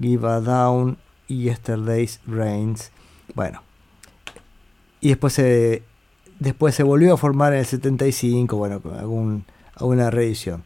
Give a Down y Yesterday's Rains. Bueno, y después se, después se volvió a formar en el 75, bueno, con algún, alguna reedición.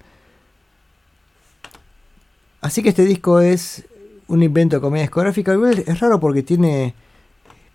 Así que este disco es un invento de comedia discográfica. Es raro porque tiene.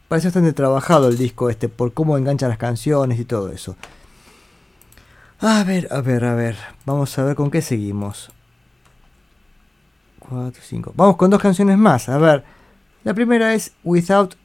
Parece bastante trabajado el disco este, por cómo engancha las canciones y todo eso. A ver, a ver, a ver. Vamos a ver con qué seguimos. 4, 5. Vamos con dos canciones más. A ver. La primera es Without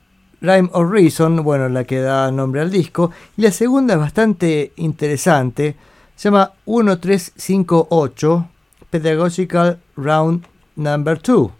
Rhyme or Reason, bueno, la que da nombre al disco. Y la segunda es bastante interesante. Se llama 1358 Pedagogical Round Number 2.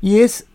Y es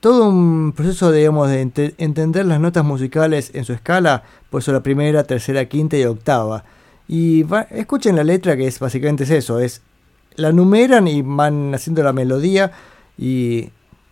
todo un proceso, de ente- entender las notas musicales en su escala, por eso la primera, tercera, quinta y octava. Y va- escuchen la letra que es básicamente es eso, es la numeran y van haciendo la melodía y,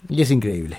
y es increíble.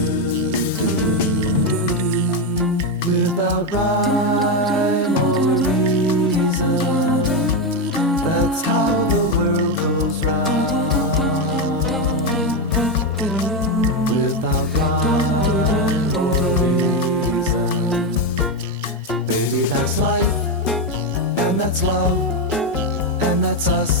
Love, and that's us.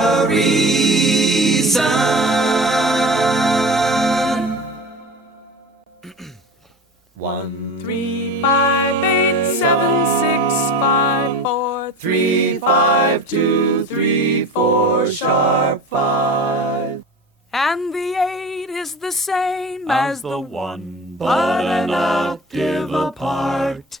As the one, but an octave apart.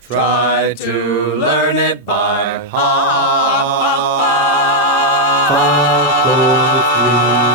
Try to learn it by four, three, two.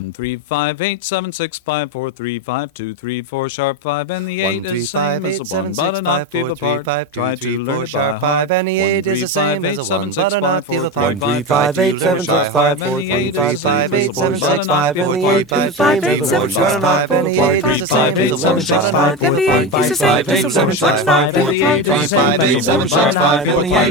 One three five eight seven six five four three five two three four sharp five and the One, eight three, is the five, same as eight, the seven, one, six, but an five, octave four, three, apart. five, two, Try three, to four, learn it sharp by five, heart. and the One, eight is three, the same five, as eight, the seven, one, six, but an five, octave four, apart. three, Three, five, five, two, eight, learn seven, it six, by five, heart. four, And the three, eight is five, the same five, as eight, the seven, one, six, but an five, and octave the apart. eight Three, is the five, same as eight, the seven, one, six, but an five, octave four, apart. three, Three, five, five, eight, eight, seven, seven, six, six, five, five, four, four, three, five, five, five, eight, eight, seven, seven, six, six, five, five, and and the the eight eight is is the the same same as as the the one, one, but but an an octave octave apart.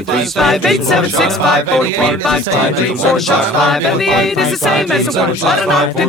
apart. Three, Five, eight, seven, six, five, four, three, five, five, two, four, sharp five, and the eight is the same as the one, but an octave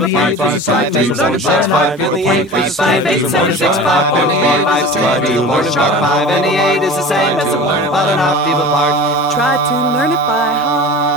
Try to learn it by heart.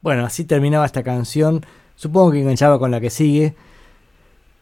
Bueno, así terminaba esta canción. Supongo que enganchaba con la que sigue.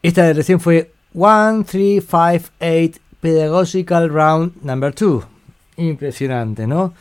Esta de recién fue 1358 Pedagogical Round Number 2. Impresionante, ¿no?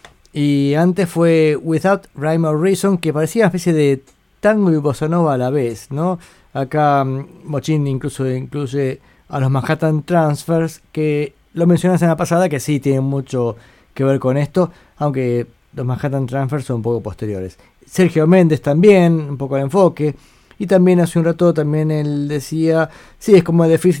Y antes fue Without Rhyme or Reason, que parecía una especie de tango y bossa nova a la vez, ¿no? Acá mm, Mochin incluso incluye a los Manhattan Transfers, que lo mencioné la semana pasada, que sí tienen mucho que ver con esto, aunque los Manhattan Transfers son un poco posteriores. Sergio Méndez también, un poco de enfoque. Y también hace un rato también él decía, sí, es como The Fifth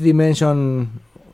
Dimension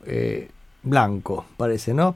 eh, blanco, parece, ¿no?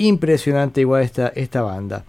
Impresionante igual esta, esta banda.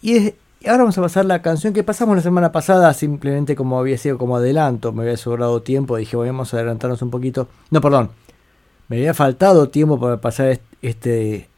Y, es- ahora vamos a pasar la canción que pasamos la semana pasada, simplemente como había sido como adelanto, me había sobrado tiempo, dije, bueno, vamos a adelantarnos un poquito. No, perdón, me había faltado tiempo para pasar est- este,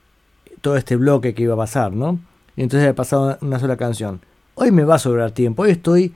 todo este bloque que iba a pasar, ¿no? Y entonces he pasado una sola canción. Hoy me va a sobrar tiempo, hoy estoy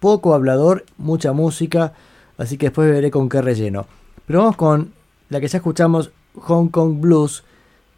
poco hablador, mucha música, así que después veré con qué relleno. Pero vamos con la que ya escuchamos, Hong Kong Blues,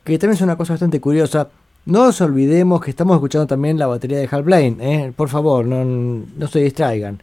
que también es una cosa bastante curiosa. No nos olvidemos que estamos escuchando también la batería de Hal Blaine, ¿eh? por favor, no, no se distraigan.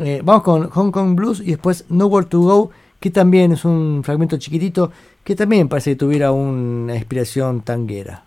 Eh, vamos con Hong Kong Blues y después Nowhere to Go, que también es un fragmento chiquitito que también parece que tuviera una inspiración tanguera.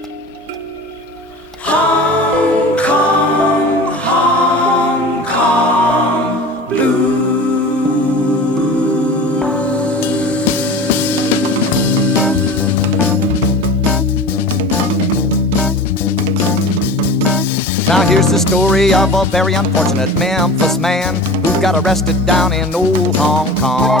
The story of a very unfortunate Memphis man who got arrested down in old Hong Kong.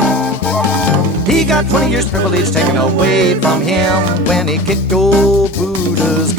He got 20 years privilege taken away from him when he kicked old Buddha's.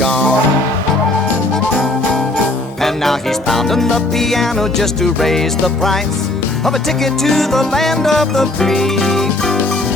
And now he's pounding the piano just to raise the price of a ticket to the land of the free.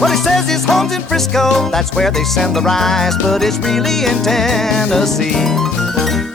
Well, he says his home's in Frisco, that's where they send the rice, but it's really in Tennessee.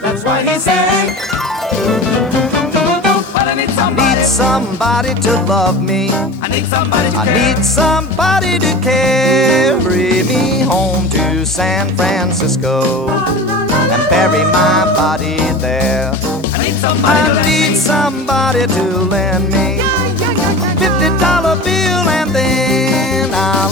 That's why he said, But I need somebody. Need somebody to love me. I need somebody to I care. need somebody to carry me home to San Francisco and bury my body there. I need somebody to I lend need me. somebody to lend me a fifty dollar bill and then I'll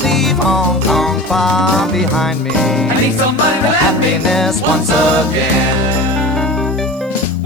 leave Hong Kong far behind me. I need somebody to lend me. Happiness once again.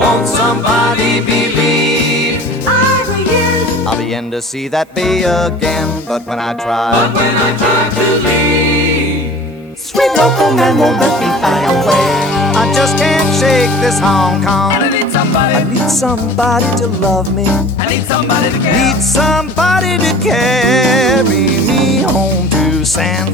Won't somebody believe? I'll be in. I'll be to see that bay again. But when I try, But when I try to leave, sweet local man won't let me fly away. I just can't shake this Hong Kong. I need somebody. I need somebody to love me. I need somebody to care. Need somebody to carry me home to San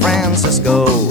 Francisco.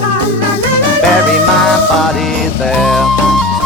Bury my body there.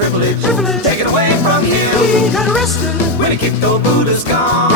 Privilege. privilege. Taken away from him. He got arrested when he kicked old Buddha's gone.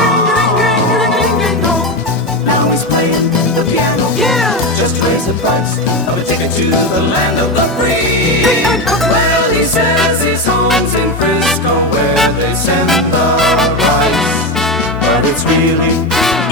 Now he's playing the piano. Yeah, just raise the price of a ticket to the land of the free. well, he says his home's in Frisco, where they send the rice. But it's really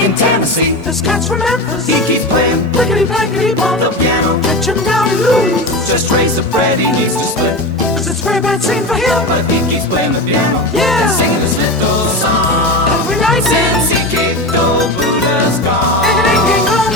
in Tennessee. This cat's from Memphis. He keeps playing lickety blankety ball the piano. Catch him down and lose. Just raise the bread he needs to split. Cause it's a very bad scene for him. But he keeps playing the piano. Yeah. And singing this little song. Every night since he kicked old Buddha's gone.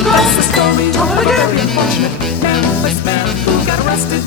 That's the story of a very unfortunate Memphis man who got arrested.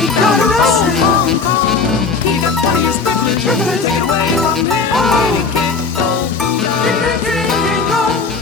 He got arrested. Hong Kong. He got 20 years privilege. Privilege. Taken away from him. Oh. He kicked old Buddha.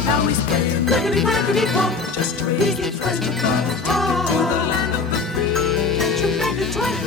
Now he's playing lickety blankety bum. Just to raise his friends to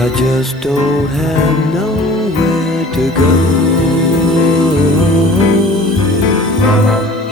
I just don't have nowhere to go.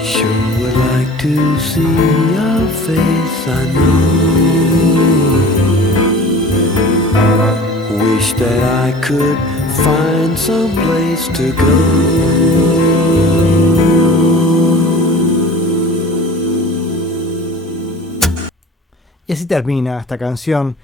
Sure would like to see your face, I know. Wish that I could find some place to go. Y así termina esta canción.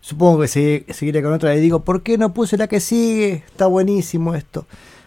Supongo que segui- seguiré con otra. Y digo, ¿por qué no puse la que sigue? Está buenísimo esto.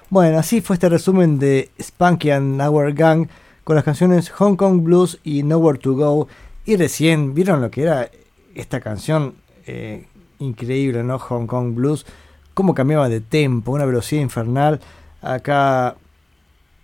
Bueno, así fue este resumen de Spunky and Our Gang con las canciones Hong Kong Blues y Nowhere to Go. Y recién, ¿vieron lo que era esta canción? Eh, increíble, ¿no? Hong Kong Blues. Cómo cambiaba de tempo, una velocidad infernal. Acá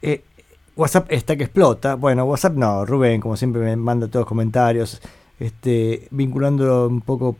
eh, WhatsApp está que explota. Bueno, WhatsApp no, Rubén, como siempre, me manda todos los comentarios, este, vinculando un poco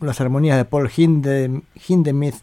las armonías de Paul Hinde- Hindemith,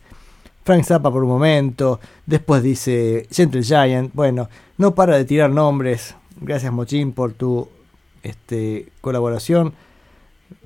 Frank Zappa por un momento, después dice Gentle Giant. Bueno, no para de tirar nombres. Gracias, Mochín, por tu este, colaboración.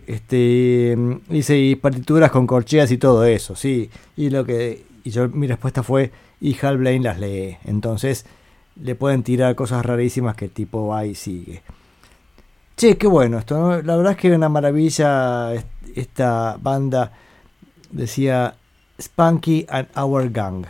Este, dice, y partituras con corcheas y todo eso, sí. Y lo que y yo mi respuesta fue, y Hal Blaine las lee. Entonces, le pueden tirar cosas rarísimas que tipo va y sigue. Che, qué bueno esto, ¿no? La verdad es que es una maravilla esta banda. Decía Spunky and Our Gang.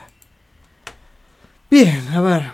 Bien, a ver.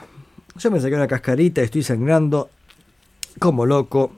Yo me saqué una cascarita estoy sangrando como loco.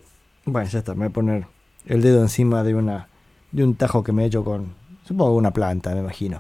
Bueno, ya está, me voy a poner el dedo encima de una de un tajo que me he hecho con, supongo, una planta, me imagino.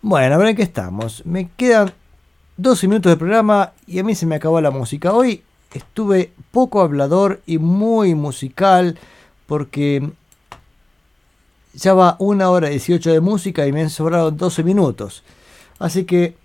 Bueno, a ver en qué estamos. Me quedan 12 minutos de programa y a mí se me acabó la música. Hoy estuve poco hablador y muy musical porque ya va una hora 18 de música y me han sobrado 12 minutos. Así que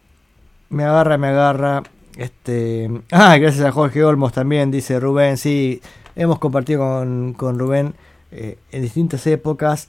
me agarra, me agarra. Este, ah, gracias a Jorge Olmos también, dice Rubén. Sí, hemos compartido con, con Rubén eh, en distintas épocas.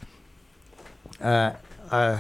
A,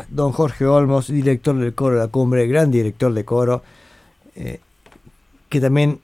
don Jorge Olmos, director del coro de la cumbre, gran director de coro, eh, que también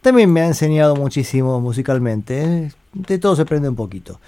también me ha enseñado muchísimo musicalmente. ¿eh? De todo se aprende un poquito.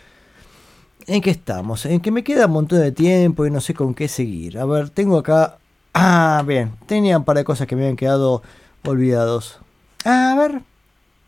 ¿En qué estamos? En que me queda un montón de tiempo y no sé con qué seguir. A ver, tengo acá... Ah, bien. Tenía un par de cosas que me habían quedado olvidados. A ver.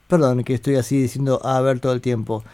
Perdón que estoy así diciendo a ver todo el tiempo.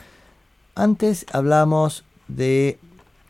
Antes hablamos de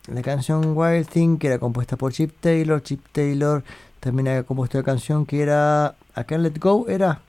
la canción Wild Thing que era compuesta por Chip Taylor. Chip Taylor también había compuesto la canción que era I Can't Let Go. ¿Era?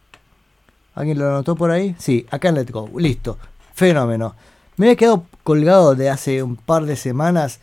¿Alguien lo anotó por ahí? Sí, I Can't Let Go. Listo. Fenómeno. Me había quedado colgado de hace un par de semanas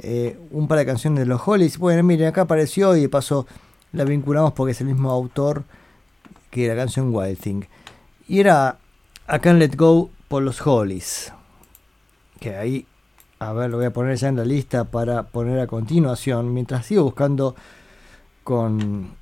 eh, un par de canciones de los Hollies. Bueno, miren, acá apareció y de paso la vinculamos porque es el mismo autor que la canción Wild Thing. Y era I Can't Let Go por los Hollies. Que ahí, a ver, lo voy a poner ya en la lista para poner a continuación. Mientras sigo buscando con...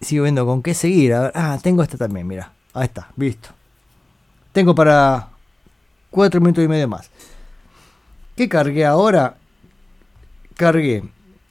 Sigo viendo con qué seguir. A ver, ah, tengo esta también, mira. Ahí está, visto. Tengo para 4 minutos y medio más. ¿Qué cargué ahora? Cargué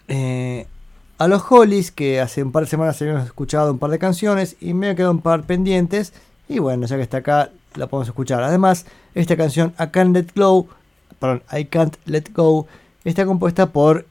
eh, a los Hollies, que hace un par de semanas habíamos escuchado un par de canciones y me ha quedado un par pendientes. Y bueno, ya que está acá, la podemos escuchar. Además, esta canción, I Can't Let Go, I Can't Let Go, está compuesta por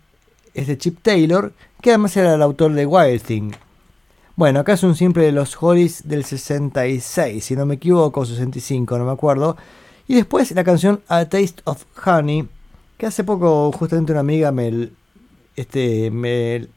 este Chip Taylor, que además era el autor de Wild Thing. Bueno, acá es un simple de los Hollies del 66, si no me equivoco, 65, no me acuerdo. Y después la canción A Taste of Honey, que hace poco justamente una amiga me, este, me,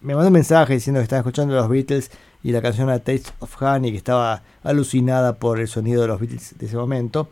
me mandó un mensaje diciendo que estaba escuchando los Beatles y la canción A Taste of Honey, que estaba alucinada por el sonido de los Beatles de ese momento.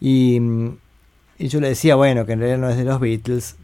Y, y yo le decía, bueno, que en realidad no es de los Beatles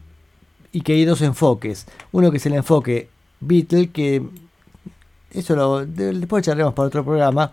y que hay dos enfoques. Uno que es el enfoque Beatle, que eso lo, de- después charlaremos para otro programa.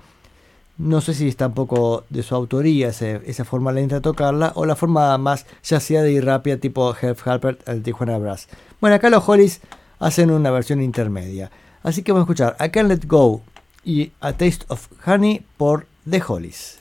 No sé si es tampoco de su autoría esa forma lenta de tocarla o la forma más yaceada y rápida tipo Herb Halpert al Tijuana Brass. Bueno, acá los Hollies hacen una versión intermedia. Así que vamos a escuchar I Can't Let Go y A Taste of Honey por The Hollies.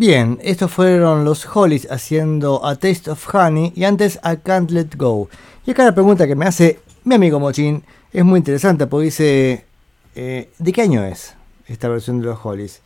Bien, estos fueron los Hollies haciendo A Taste of Honey y antes A Can't Let Go. Y acá la pregunta que me hace mi amigo Mochín es muy interesante porque dice, eh, ¿de qué año es esta versión de los Hollies?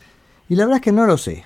Y la verdad es que no lo sé.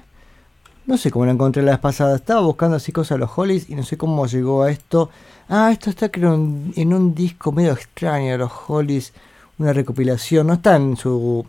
No sé cómo la encontré la vez pasada. Estaba buscando así cosas de los Hollies y no sé cómo llegó a esto. Ah, esto está en un disco medio extraño de los Hollies. Una recopilación. No está en su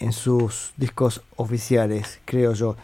en sus discos oficiales, creo yo.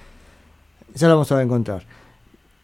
Ya lo vamos a encontrar.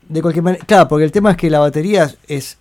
De cualquier manera, claro, porque el tema es que la batería es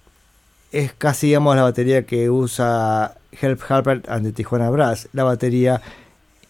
es casi digamos la batería que usa Herb Halpert ante Tijuana Brass, la batería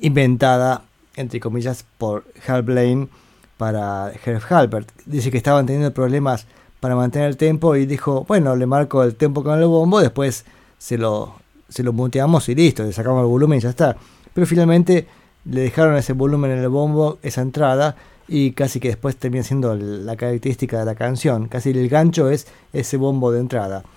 inventada entre comillas por Hal Blaine para Herb Halpert. Dice que estaban teniendo problemas para mantener el tempo y dijo, bueno, le marco el tempo con el bombo, después se lo se lo y listo, le sacamos el volumen y ya está. Pero finalmente le dejaron ese volumen en el bombo, esa entrada, y casi que después termina siendo la característica de la canción. Casi el gancho es ese bombo de entrada.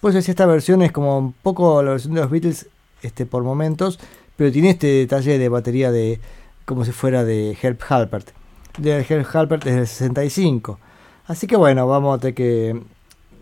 Pues esta versión es como un poco la versión de los Beatles este, por momentos, pero tiene este detalle de batería de como si fuera de Herb Halpert. De Herb Halpert es del 65. Así que bueno, vamos a tener que,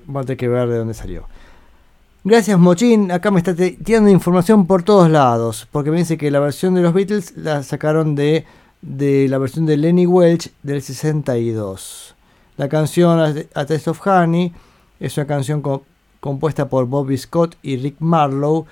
vamos a tener que ver de dónde salió. Gracias Mochín, acá me está tirando información por todos lados, porque me dice que la versión de los Beatles la sacaron de, de la versión de Lenny Welch del 62. La canción A Taste of Honey es una canción co compuesta por Bobby Scott y Rick Marlowe.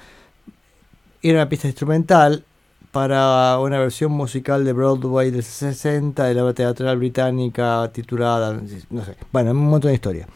Era una pista instrumental para una versión musical de Broadway del 60 de la teatral británica titulada, no sé, un montón de historia.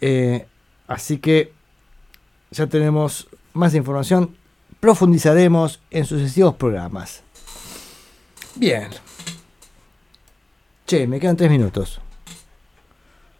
Eh, así que ya tenemos más información, profundizaremos en sucesivos programas. Bien. Che, me quedan tres minutos.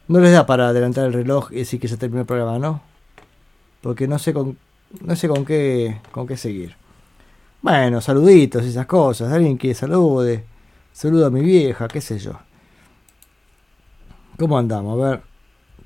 No les da para adelantar el reloj y decir que ya terminó el programa, ¿no? Porque no sé con, no sé con qué, con qué seguir. Bueno, saluditos, esas cosas. Alguien que salude. Saludo a mi vieja, qué sé yo. ¿Cómo andamos? A ver.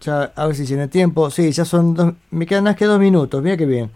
Ya, a ver si tiene tiempo. Sí, ya son dos. Me quedan más que dos minutos. Mira qué bien.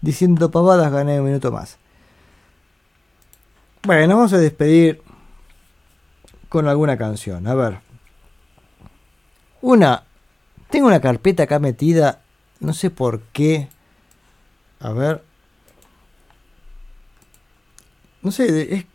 Diciendo pavadas gané un minuto más. Bueno, vamos a despedir con alguna canción. A ver. Una. Tengo una carpeta acá metida. No sé por qué. A ver. No sé, es,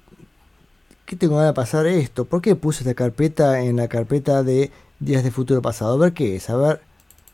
¿qué tengo ganas de pasar esto? ¿Por qué puse esta carpeta en la carpeta de Días de Futuro Pasado? A ver qué es, a ver.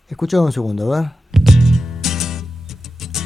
Escuchame un segundo, a ver.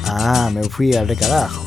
Ah, me fui al recarajo.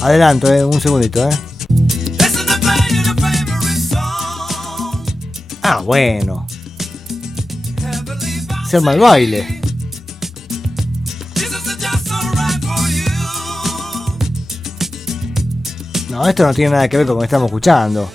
Adelanto, eh, un segundito, eh. Ah, bueno. Se arma el baile. No, esto no tiene nada que ver con lo que estamos escuchando.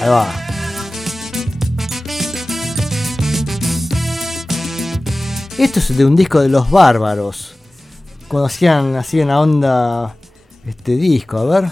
Ahí va. Esto es de un disco de los bárbaros. Cuando hacían así en la onda este disco, a ver.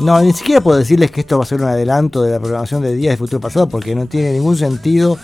No, ni siquiera puedo decirles que esto va a ser un adelanto de la programación de Días de Futuro Pasado porque no tiene ningún sentido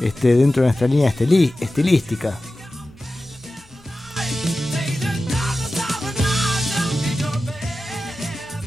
este, dentro de nuestra línea estilística.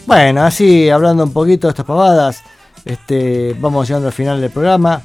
Bueno, así hablando un poquito de estas pavadas, este, vamos llegando al final del programa.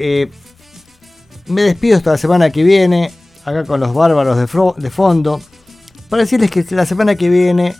Eh, me despido hasta la semana que viene, acá con los bárbaros de, de fondo, para decirles que la semana que viene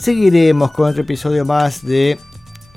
seguiremos con otro episodio más de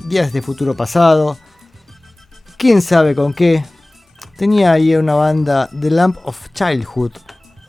Días de Futuro Pasado. Quién sabe con qué. Tenía ahí una banda The Lamp of Childhood.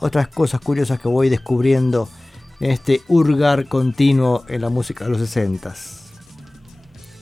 Otras cosas curiosas que voy descubriendo en este hurgar continuo en la música de los 60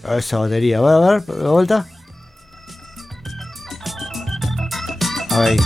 A ver esa batería. A ver, a ver, de vuelta. Ahí.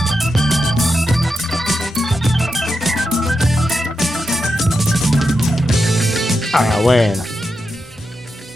Ah, bueno.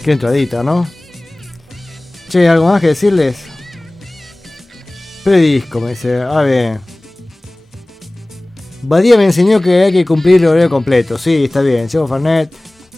Qué entradita, ¿no? Che, ¿algo más que decirles? Predisco, me dice. Ah, bien. Badía me enseñó que hay que cumplir el horario completo. Sí, está bien. Llevo Fernet.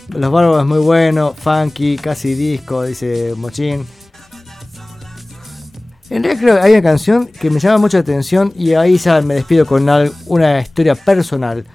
Los bárbaros muy bueno. Funky, casi disco, dice Mochín. En realidad creo que hay una canción que me llama mucha atención y ahí ya me despido con una historia personal.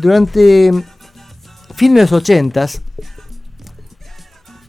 Durante fines de los 80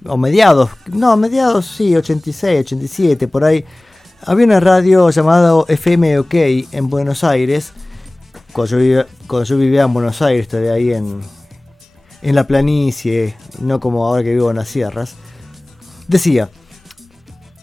o mediados, no, mediados sí, 86, 87, por ahí, había una radio llamada FM OK en Buenos Aires, cuando yo vivía, en Buenos Aires, todavía ahí en, en la planicie, no como ahora que vivo en las sierras. Decía,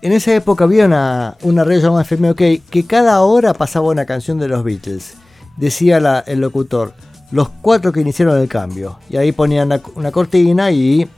en esa época había una, una radio llamada FM OK que cada hora pasaba una canción de los Beatles. Decía el locutor, los cuatro que iniciaron el cambio. Y ahí ponían una, cortina y,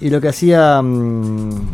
y lo que hacía... mm,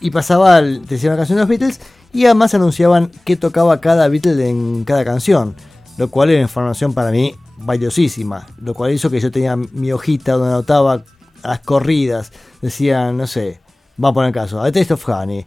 y pasaba, decía una canción de los Beatles y además anunciaban qué tocaba cada Beatle en cada canción. Lo cual era información para mí valiosísima. Lo cual hizo que yo tenía mi hojita donde anotaba las corridas. Decían, no sé, vamos a poner caso, A Taste of Honey,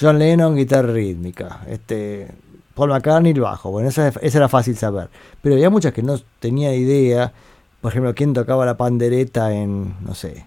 John Lennon, guitarra rítmica, este, Paul McCartney, el bajo. Bueno, esa, esa era fácil saber. Pero había muchas que no tenía idea. Por ejemplo, quién tocaba la pandereta en, no sé,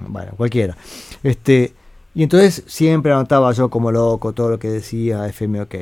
bueno, cualquiera. Este, y entonces siempre anotaba yo como loco todo lo que decía FM OK.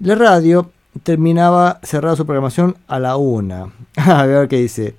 La radio terminaba cerrada su programación a la una. a ver qué dice.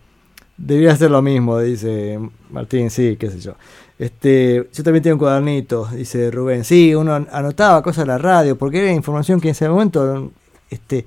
Debería hacer lo mismo, dice Martín, sí, qué sé yo. Este, yo también tengo un cuadernito, dice Rubén. Sí, uno an- anotaba cosas de la radio, porque era información que en ese momento, este,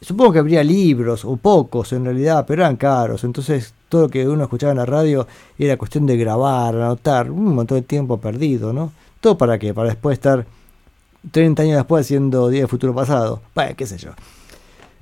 supongo que habría libros, o pocos en realidad, pero eran caros. Entonces, todo lo que uno escuchaba en la radio era cuestión de grabar, anotar, un montón de tiempo perdido, ¿no? ¿Todo para qué? Para después estar 30 años después haciendo Día de Futuro Pasado. Qué sé yo.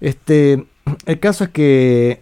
Este, el caso es que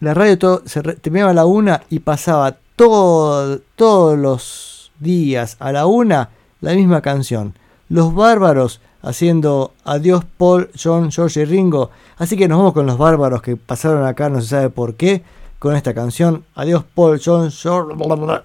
la radio todo, se re- terminaba a la una y pasaba todo, todos los días a la una la misma canción. Los bárbaros haciendo Adiós Paul, John, George y Ringo. Así que nos vamos con los bárbaros que pasaron acá, no se sabe por qué, con esta canción. Adiós Paul, John, George.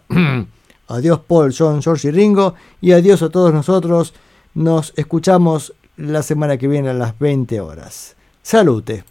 Adiós Paul, John, George y Ringo. Y adiós a todos nosotros. Nos escuchamos la semana que viene a las 20 horas. Salute.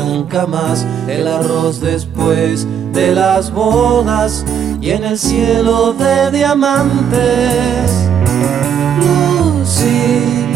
Nunca más. El arroz después de las bodas y en el cielo de diamantes. Lucy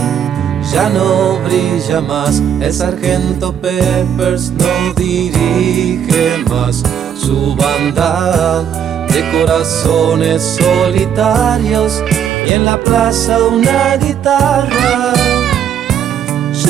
ya no brilla más, el sargento Peppers no dirige más su banda de corazones solitarios. Y en la plaza una guitarra.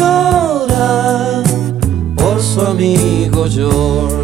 Por su amigo George.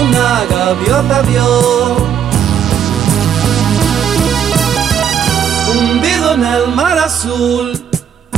Una gaviota vio hundido en el mar azul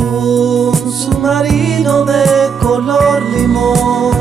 un submarino de color limón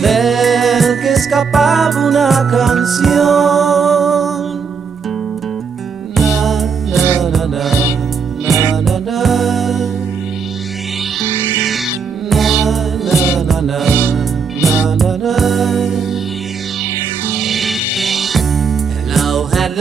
del que escapaba una canción.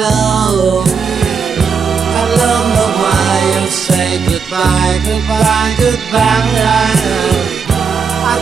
Hello, hello. I don't know why you say goodbye, goodbye, goodbye.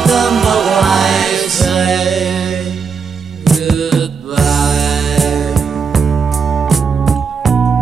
Don't know why you say goodbye.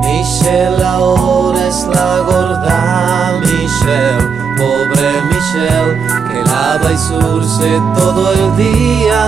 Michelle ahora es la gorda Michelle, pobre Michelle, que lava y surce todo el día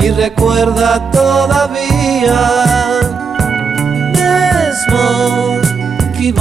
y recuerda todavía. Desmond, qui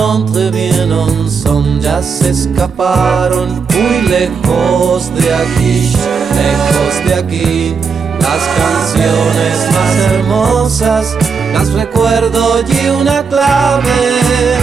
bien ensemble, ya se escaparon muy lejos de aquí, lejos de aquí. Las canciones más hermosas las recuerdo y una clave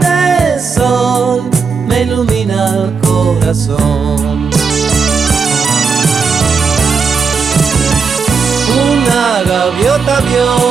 de sol me ilumina el corazón. Una gaviota vio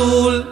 azul,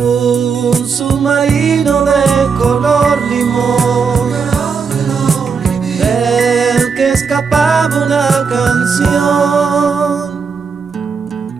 un submarino de color limón, del que escapaba una canción.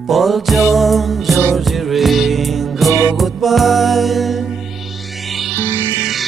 Paul John, Georgie Ringo, goodbye.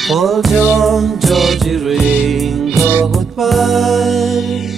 Paul John, Georgie Ringo, goodbye.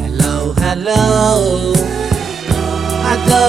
Hello, hello.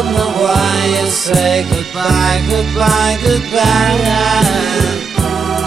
Don't know why you say goodbye, goodbye, goodbye.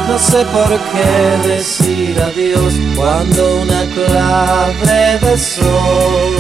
No sé por qué decir adiós cuando una clave de sol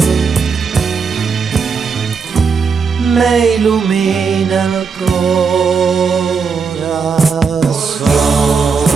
me ilumina el corazón.